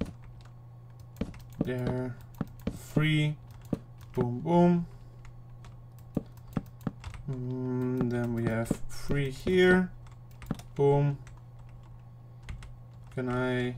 There. Three. Boom, boom. Mm, then we have three here. Boom. Can I...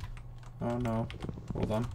Oh no. Hold on.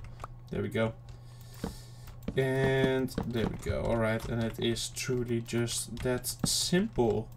There we go. And there we go. Alright, and it is truly just that simple.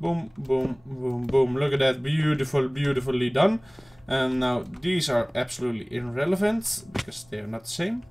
Boom, boom, boom, boom. Look at that. Beautiful, beautifully done. And now these are absolutely irrelevant because they're not the same.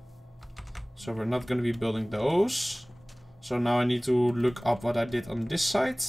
So we're not going to be building those. So now I need to look up what I did on this side.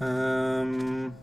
Um,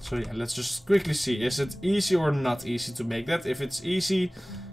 so yeah, let's just quickly see. Is it easy or not easy to make that? If it's easy,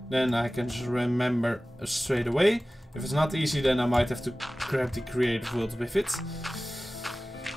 then I can just remember straight away. If it's not easy, then I might have to grab the creative world with it.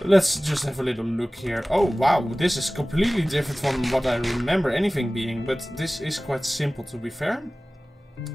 Let's just have a little look here. Oh, wow, this is completely different from what I remember anything being, but this is quite simple to be fair.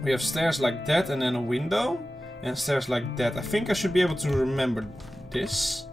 We have stairs like that and then a window, and stairs like that. I think I should be able to remember this.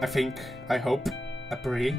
I think, I hope, I pray.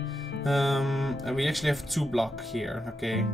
Um, and we actually have two block here, okay.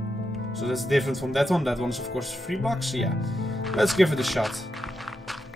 So that's different from that one. That one's of course three blocks. Yeah. Let's give it a shot.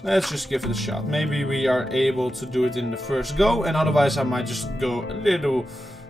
Let's just give it a shot. Maybe we are able to do it in the first go. And otherwise I might just go a little...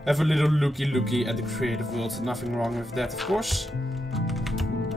Have a little looky looky at the creative world. Nothing wrong with that of course.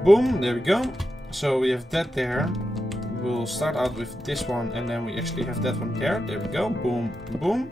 Boom. There we go. So we have that there. We'll start out with this one. And then we actually have that one there. There we go. Boom. Boom.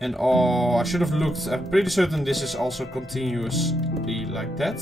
And oh, I should have looked. I'm pretty certain this is also continuously like that.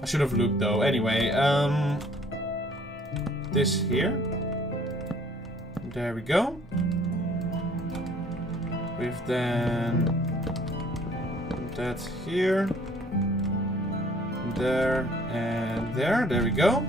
I should have looked though. Anyway, um, this here. There we go. With then that here, there, and there. There we go.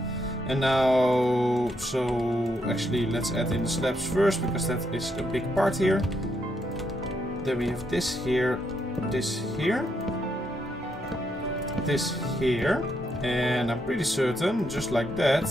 And now, so actually let's add in the slabs first because that is a big part here. Then we have this here, this here, this here. And I'm pretty certain, just like that,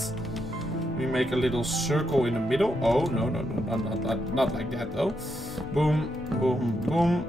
we make a little circle in the middle. Oh, no, no, no, not, not, not like that though. Boom, boom, boom,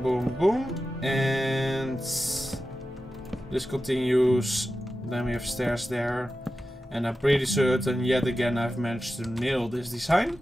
boom, boom. And this continues. Then we have stairs there. And I'm pretty certain, yet again, I've managed to nail this design.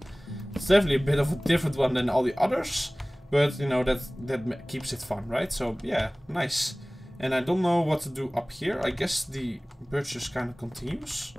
It's definitely a bit of a different one than all the others. But, you know, that, that keeps it fun, right? So, yeah, nice. And I don't know what to do up here. I guess the just kind of continues.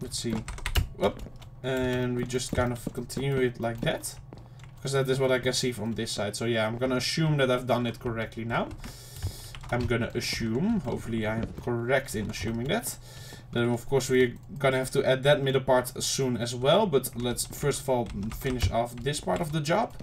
Let's see. Up. And we just kind of continue it like that. Because that is what I can see from this side. So yeah, I'm gonna assume that I've done it correctly now. I'm gonna assume. Hopefully I'm correct in assuming that. Then of course we're gonna have to add that middle part soon as well. But let's first of all finish off this part of the job.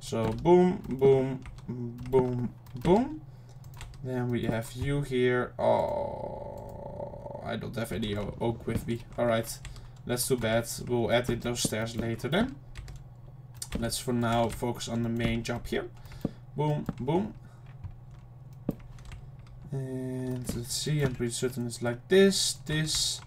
So boom, boom, boom, boom. Then we have you here. Oh, I don't have any oak with me. Alright, that's too bad. We'll add in those stairs later then. Let's for now focus on the main job here. Boom, boom. And let's see, I'm pretty certain it's like this, this,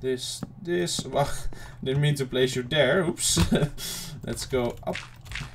this, this. Well, didn't mean to place you there. Oops. let's go up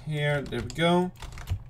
here. There we go.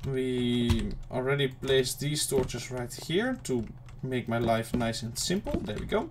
We already placed these torches right here to make my life nice and simple. There we go.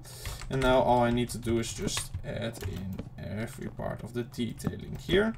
And now all I need to do is just add in every part of the detailing here.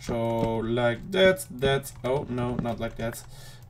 So like that, that, oh no, not like that,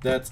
that,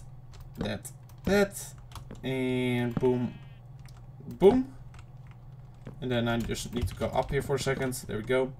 that, that, and boom, boom. And then I just need to go up here for a second. There we go.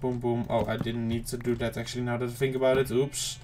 Boom, boom. Oh, I didn't need to do that actually now that I think about it. Oops.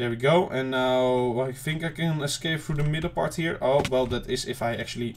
There we go. And now I think I can escape through the middle part here. Oh, well, that is if I actually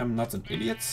am not an idiot.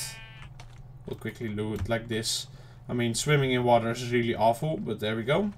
We'll quickly do it like this. I mean, swimming in water is really awful, but there we go.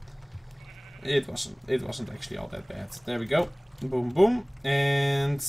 It wasn't. It wasn't actually all that bad. There we go. Boom, boom. And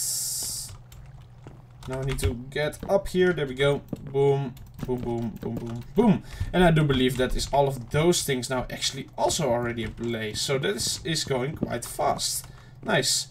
now I need to get up here. There we go. Boom. Boom, boom, boom, boom, boom. And I do believe that is all of those things now actually also already in place. So this is going quite fast. Nice.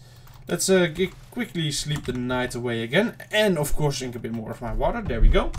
Let's uh, quickly sleep the night away again. And of course drink a bit more of my water. There we go.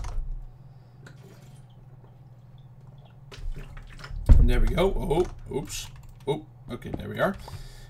There we go. Oh, oops. Oh, okay, there we are.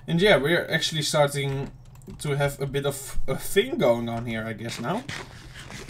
And yeah, we're actually starting to have a bit of a thing going on here, I guess, now.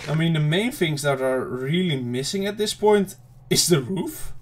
I mean, the main things that are really missing at this point is the roof.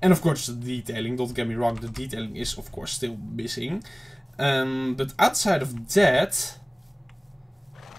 And of course the detailing, don't get me wrong, the detailing is of course still missing. Um, but outside of that,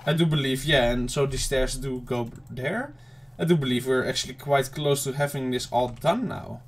I do believe, yeah, and so the stairs do go there. I do believe we're actually quite close to having this all done now.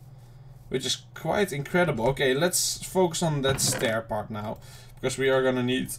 Which is quite incredible. Okay, let's focus on that stair part now. Because we are gonna need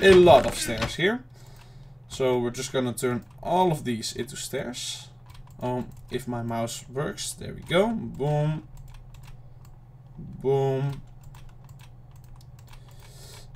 a lot of stairs here. So we're just gonna turn all of these into stairs. Um, if my mouse works, there we go. Boom. Boom.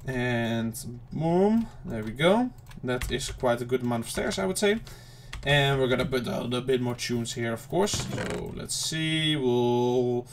And boom. There we go. That is quite a good amount of stairs, I would say. And we're gonna put a, a bit more tunes here, of course. So let's see. We'll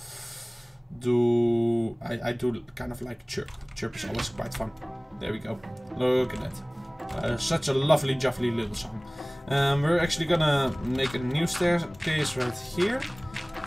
do... I, I do kind of like chirp. Chirp is always quite fun. There we go. Look at that. Uh, such a lovely, juffly little song. Um, we're actually gonna make a new staircase right here.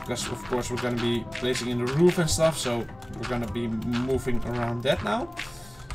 Because of course we're gonna be placing in the roof and stuff. So we're gonna be moving around that now.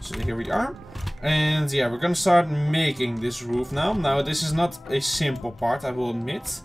So here we are. And yeah, we're gonna start making this roof now. Now this is not a simple part, I will admit.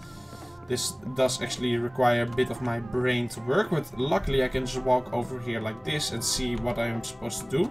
This does actually require a bit of my brain to work with. Luckily I can just walk over here like this and see what I am supposed to do.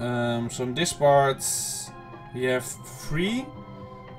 Um, so in this part, we have three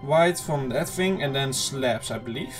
white from that thing and then slabs, I believe.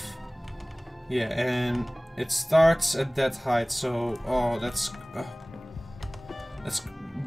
Yeah, and it starts at that height, so... Oh, that's... Uh, that's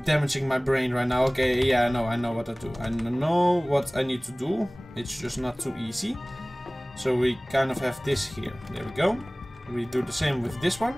damaging my brain right now. Okay, yeah, I know, I know what I do. I know what I need to do. It's just not too easy. So we kind of have this here. There we go. We do the same with this one.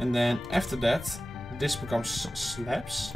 And then after that, this becomes slabs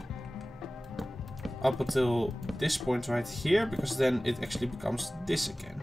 up until this point right here, because then it actually becomes this again.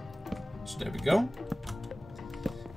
So there we go.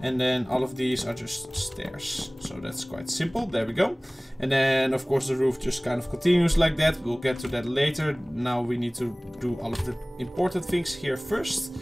And then all of these are just stairs. So that's quite simple. There we go. And then, of course, the roof just kind of continues like that. We'll get to that later. Now we need to do all of the important things here first.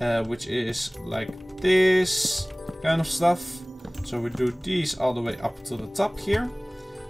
Uh, which is like this kind of stuff. So we do these all the way up to the top here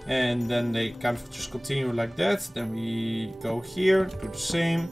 and then they kind of just continue like that. Then we go here do the same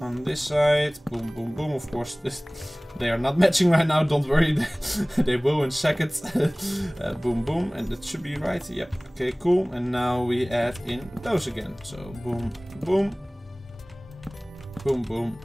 on this side. Boom boom boom. Of course this, they are not matching right now. Don't worry. They will in seconds. Uh, boom boom. And that should be right. Yep. Okay cool. And now we add in those again. So boom boom. Boom boom.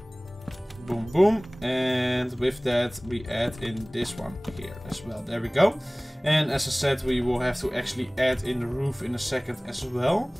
Boom boom. And with that we add in this one here as well. There we go and as I said, we will have to actually add in the roof in a second as well.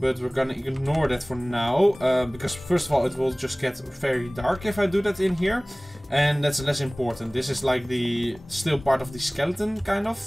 But we're gonna ignore that for now. Uh, because first of all, it will just get very dark if I do that in here. And that's less important. This is like the still part of the skeleton, kind of.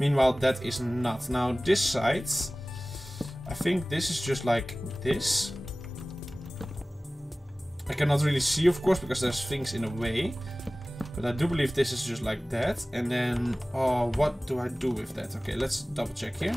Meanwhile, that is not. Now, this side... I think this is just like this. I cannot really see, of course, because there's things in the way. But I do believe this is just like that. And then, oh, what do I do with that? Okay, let's double check here.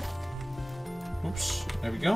Oops, there we go.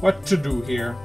What to do here?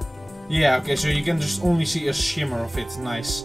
Yeah, okay, so you can just only see a shimmer of it. Nice.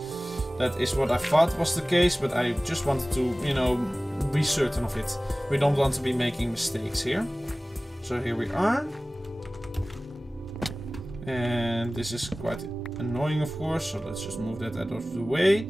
That is what I thought was the case, but I just wanted to, you know, be certain of it. We don't want to be making mistakes here. So here we are. And this is quite annoying, of course, so let's just move that out of the way.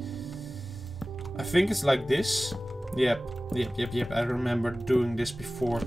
I think it's like this. Yep, yep, yep, yep, I remember doing this before.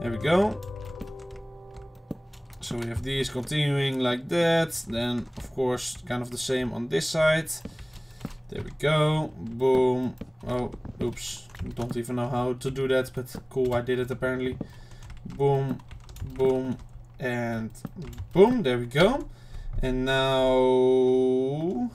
There we go. So we have these continuing like that. Then, of course, kind of the same on this side. There we go. Boom. Oh, oops. Don't even know how to do that, but cool, I did it apparently. Boom, boom, and boom. There we go. And now...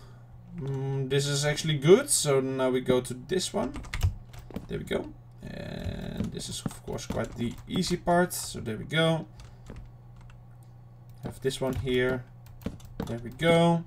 Mm, this is actually good, so now we go to this one. There we go. And this is of course quite the easy part, so there we go. Have this one here. There we go.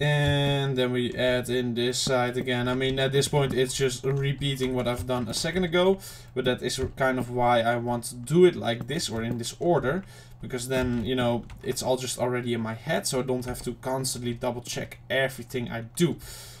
And then we add in this side again. I mean, at this point, it's just repeating what I've done a second ago. But that is kind of why I want to do it like this or in this order. Because then, you know, it's all just already in my head. So I don't have to constantly double check everything I do.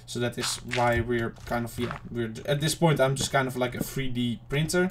So that is why we're kind of, yeah, we're at this point, I'm just kind of like a 3D printer.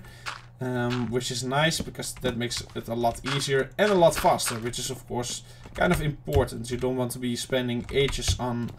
Um, which is nice because that makes it a lot easier and a lot faster, which is of course kind of important. You don't want to be spending ages on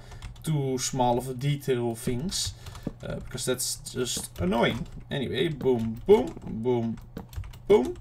too small of a detail things, uh, because that's just annoying. Anyway, boom, boom, boom, boom.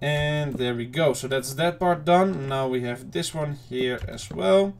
And there we go. So that's that part done. Now we have this one here as well.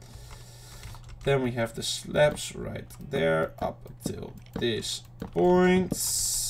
Then we have the slabs right there up until this point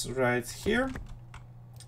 right here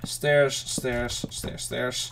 stairs, stairs, stairs, stairs.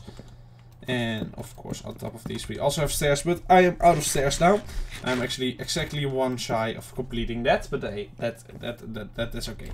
And of course on top of these we also have stairs, but I am out of stairs now. I'm actually exactly one shy of completing that, but hey, that that that that is okay.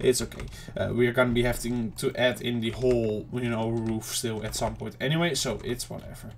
It's okay. Uh, we are gonna be having to add in the whole, you know, roof still at some point anyway, so it's whatever.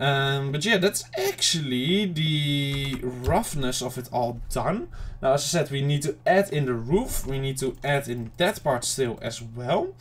Um, but yeah, that's actually the roughness of it all done. Now, as I said, we need to add in the roof. We need to add in that part still as well.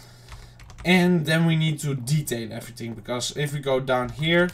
And then we need to detail everything, because if we go down here,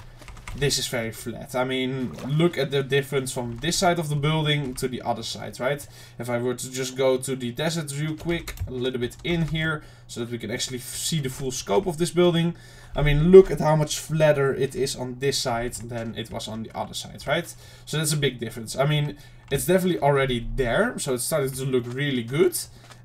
this is very flat. I mean, look at the difference from this side of the building to the other side, right? If I were to just go to the desert real quick, a little bit in here, so that we can actually see the full scope of this building. I mean, look at how much flatter it is on this side than it was on the other side, right? So that's a big difference. I mean, it's definitely already there, so it's starting to look really good.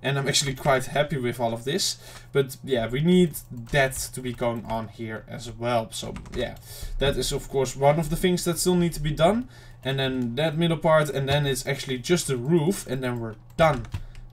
And I'm actually quite happy with all of this. But yeah, we need that to be going on here as well. So yeah, that is of course one of the things that still need to be done. And then that middle part and then it's actually just the roof and then we're done.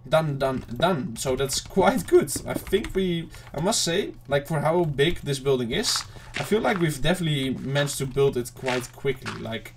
Done, done, done. So that's quite good. I think we, I must say, like for how big this building is, I feel like we've definitely managed to build it quite quickly. Like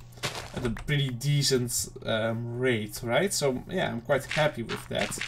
at a pretty decent um, rate, right? So yeah, I'm quite happy with that.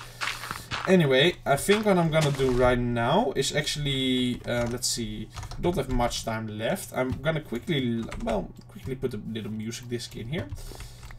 Anyway, I think what I'm gonna do right now is actually, uh, let's see, don't have much time left. I'm gonna quickly, well, quickly put a little music disc in here.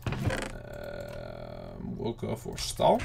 Uh, we'll go for stal.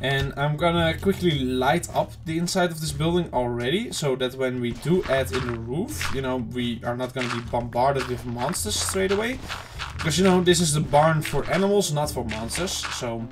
And I'm gonna quickly light up the inside of this building already, so that when we do add in the roof, you know, we are not gonna be bombarded with monsters straight away. Because, you know, this is the barn for animals, not for monsters, so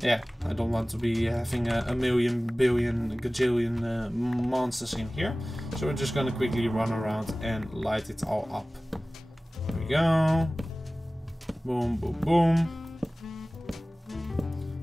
yeah, I don't want to be having a, a million, billion, gajillion uh, monsters in here. So we're just gonna quickly run around and light it all up. There we go. Boom, boom, boom.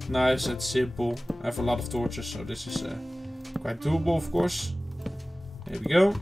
Nice, it's simple. I have a lot of torches, so this is uh, quite doable, of course. There we go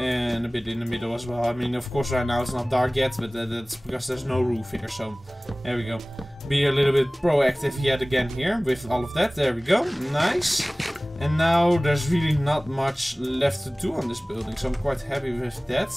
and a bit in the middle as well. I mean, of course, right now it's not dark yet, but that's because there's no roof here. So, there we go. Be a little bit proactive yet again here with all of that. There we go. Nice. And now there's really not much left to do on this building, so I'm quite happy with that.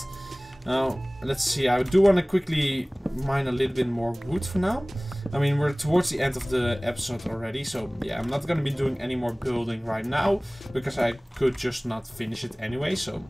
Now, let's see, I do want to quickly mine a little bit more wood for now. I mean, we're towards the end of the episode already, so yeah, I'm not going to be doing any more building right now, because I could just not finish it anyway, so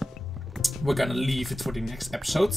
we're gonna leave it for the next episode.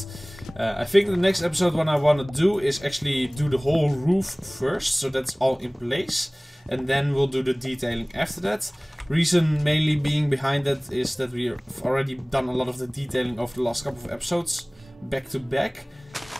Uh, I think the next episode what I want to do is actually do the whole roof first, so that's all in place. And then we'll do the detailing after that. Reason mainly being behind that is that we've already done a lot of the detailing over the last couple of episodes, back to back.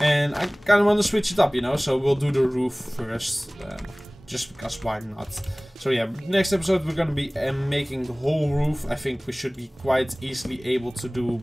And I kind of want to switch it up, you know, so we'll do the roof first, um, just because why not. So yeah, next episode we're gonna be uh, making the whole roof. I think we should be quite easily able to do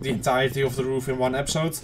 the entirety of the roof in one episode.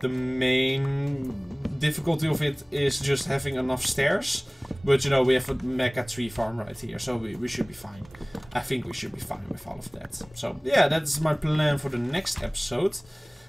The main difficulty of it is just having enough stairs. But you know, we have a mecha tree farm right here, so we, we should be fine. I think we should be fine with all of that. So yeah, that's my plan for the next episode.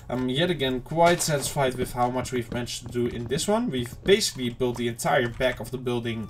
I'm yet again quite satisfied with how much we've managed to do in this one. We've basically built the entire back of the building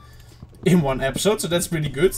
in one episode, so that's pretty good.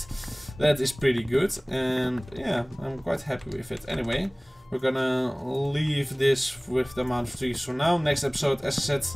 That is pretty good, and yeah, I'm quite happy with it. Anyway, we're gonna leave this with the amount of trees for now. Next episode, as I said,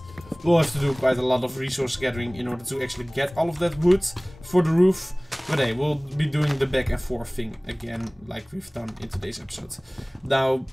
we'll have to do quite a lot of resource gathering in order to actually get all of that wood for the roof. But hey, we'll be doing the back and forth thing again, like we've done in today's episode. Now,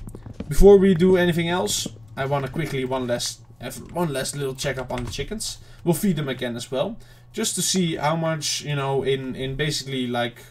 before we do anything else, I want to quickly one last have one last little checkup on the chickens. We'll feed them again as well, just to see how much you know in in basically like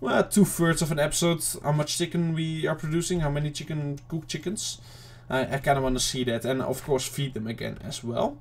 well two thirds of an episode how much chicken we are producing, how many chicken cooked chickens. I, I kind of want to see that, and of course feed them again as well.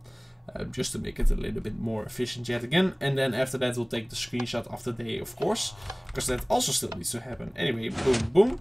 Uh, just to make it a little bit more efficient yet again. And then after that we'll take the screenshot of the day, of course. Because that also still needs to happen. Anyway, boom, boom.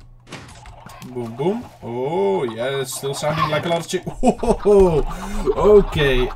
Boom, boom. Oh, yeah, it's still sounding like a lot of chick. okay.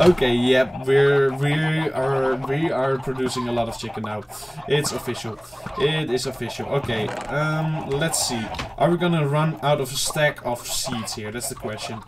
okay, yep, we're we are we are producing a lot of chicken now. It's official. It is official. Okay, um, let's see. Are we gonna run out of a stack of seeds here? That's the question.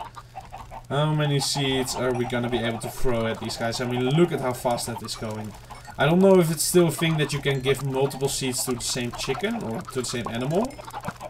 How many seeds are we gonna be able to throw at these guys? I mean, look at how fast that is going. I don't know if it's still a thing that you can give multiple seeds to the same chicken or to the same animal.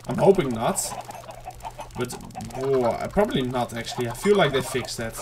I'm hoping not. But, probably not actually. I feel like they fixed that.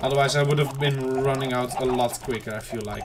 Otherwise I would have been running out a lot quicker, I feel like.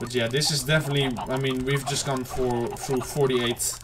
But yeah, this is definitely, I mean, we've just gone for through 48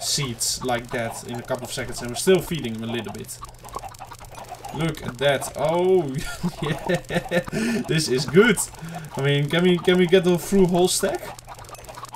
seeds like that in a couple of seconds and we're still feeding them a little bit. Look at that. Oh, yeah. This is good. I mean, can we can we get the through whole stack?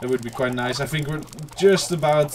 That would be quite nice. I think we're just about...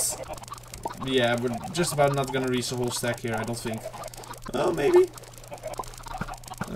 Yeah, we're just about not gonna reach the whole stack here, I don't think. Oh, maybe?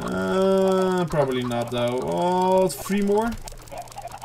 Uh, probably not, though. Oh, three more?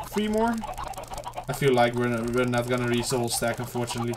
Three more? I feel like we're, we're not gonna reach the whole stack, unfortunately.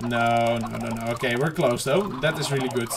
No, no, no, no. Okay, we're close, though. That is really good.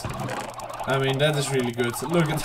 I mean, that is really good. Look at...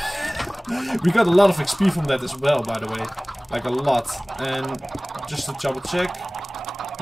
we got a lot of XP from that as well, by the way. Like, a lot. And just to double check.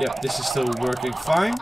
Yeah, this is still working fine.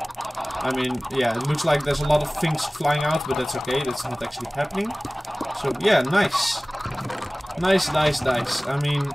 I mean, yeah, it looks like there's a lot of things flying out, but that's okay. That's not actually happening. So, yeah, nice. Nice, nice, nice. I mean,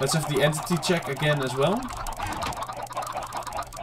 let's have the entity check again as well.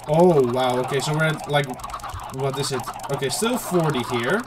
Oh, wow. Okay, so we're at, like, what is it? Okay, still 40 here.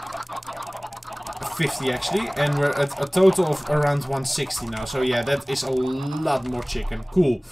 50 actually, and we're at a total of around 160 now. So yeah, that is a lot more chicken. Cool.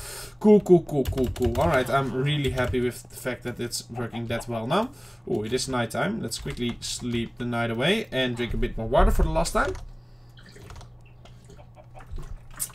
Cool, cool, cool, cool, cool. Alright, I'm really happy with the fact that it's working that well now. Oh, it is nighttime. Let's quickly sleep the night away and drink a bit more water for the last time.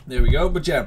There we go. But yeah,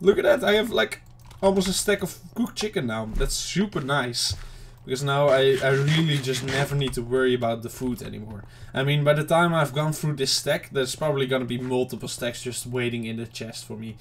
look at that. I have like almost a stack of cooked chicken now. That's super nice. Because now I, I really just never need to worry about the food anymore. I mean, by the time I've gone through this stack, there's probably gonna be multiple stacks just waiting in the chest for me.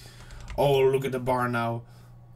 Oh, look at the bar now.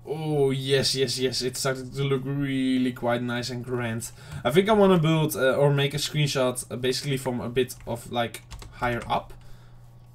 Oh, yes, yes, yes. It's starting to look really quite nice and grand. I think I want to build uh, or make a screenshot uh, basically from a bit of like higher up.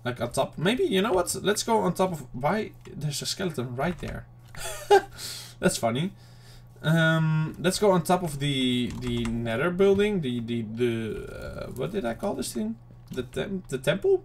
Like on top. Maybe, you know what? Let's go on top of... Why? There's a skeleton right there. That's funny. Um, let's go on top of the the nether building. The the the uh, what did I call this thing? The tem the temple?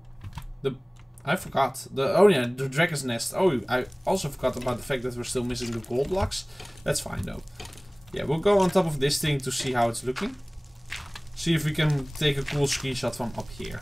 The I forgot. The oh yeah, the dragon's nest. Oh, I also forgot about the fact that we're still missing the gold blocks. That's fine though. Yeah, we'll go on top of this thing to see how it's looking. See if we can take a cool screenshot from up here.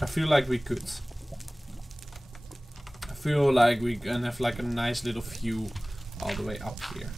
I feel like we could. I feel like we can have like a nice little view all the way up here.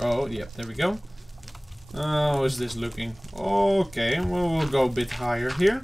Oh, yep, there we go. How is this looking? Okay, well, we'll go a bit higher here.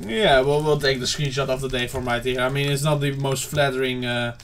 Yeah, well, we'll take the screenshot of the day from right here. I mean, it's not the most flattering, uh,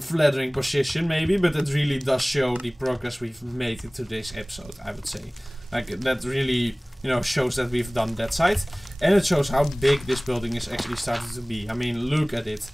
flattering position, maybe, but it really does show the progress we've made in today's episode, I would say. Like, that really, you know, shows that we've done that side. And it shows how big this building is actually starting to be. I mean, look at it.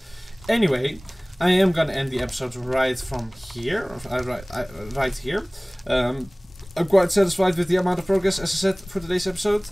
Anyway, I am gonna end the episode right from here, uh, right, uh, right here. Um, I'm quite satisfied with the amount of progress, as I said, for today's episode.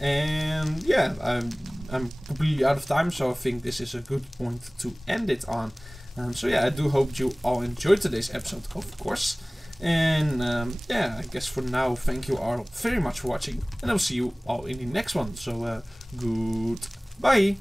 And yeah, I'm, I'm completely out of time, so I think this is a good point to end it on. Um, so yeah, I do hope you all enjoyed today's episode, of course. And um, yeah, I guess for now, thank you all very much for watching. And I'll see you all in the next one. So uh, goodbye.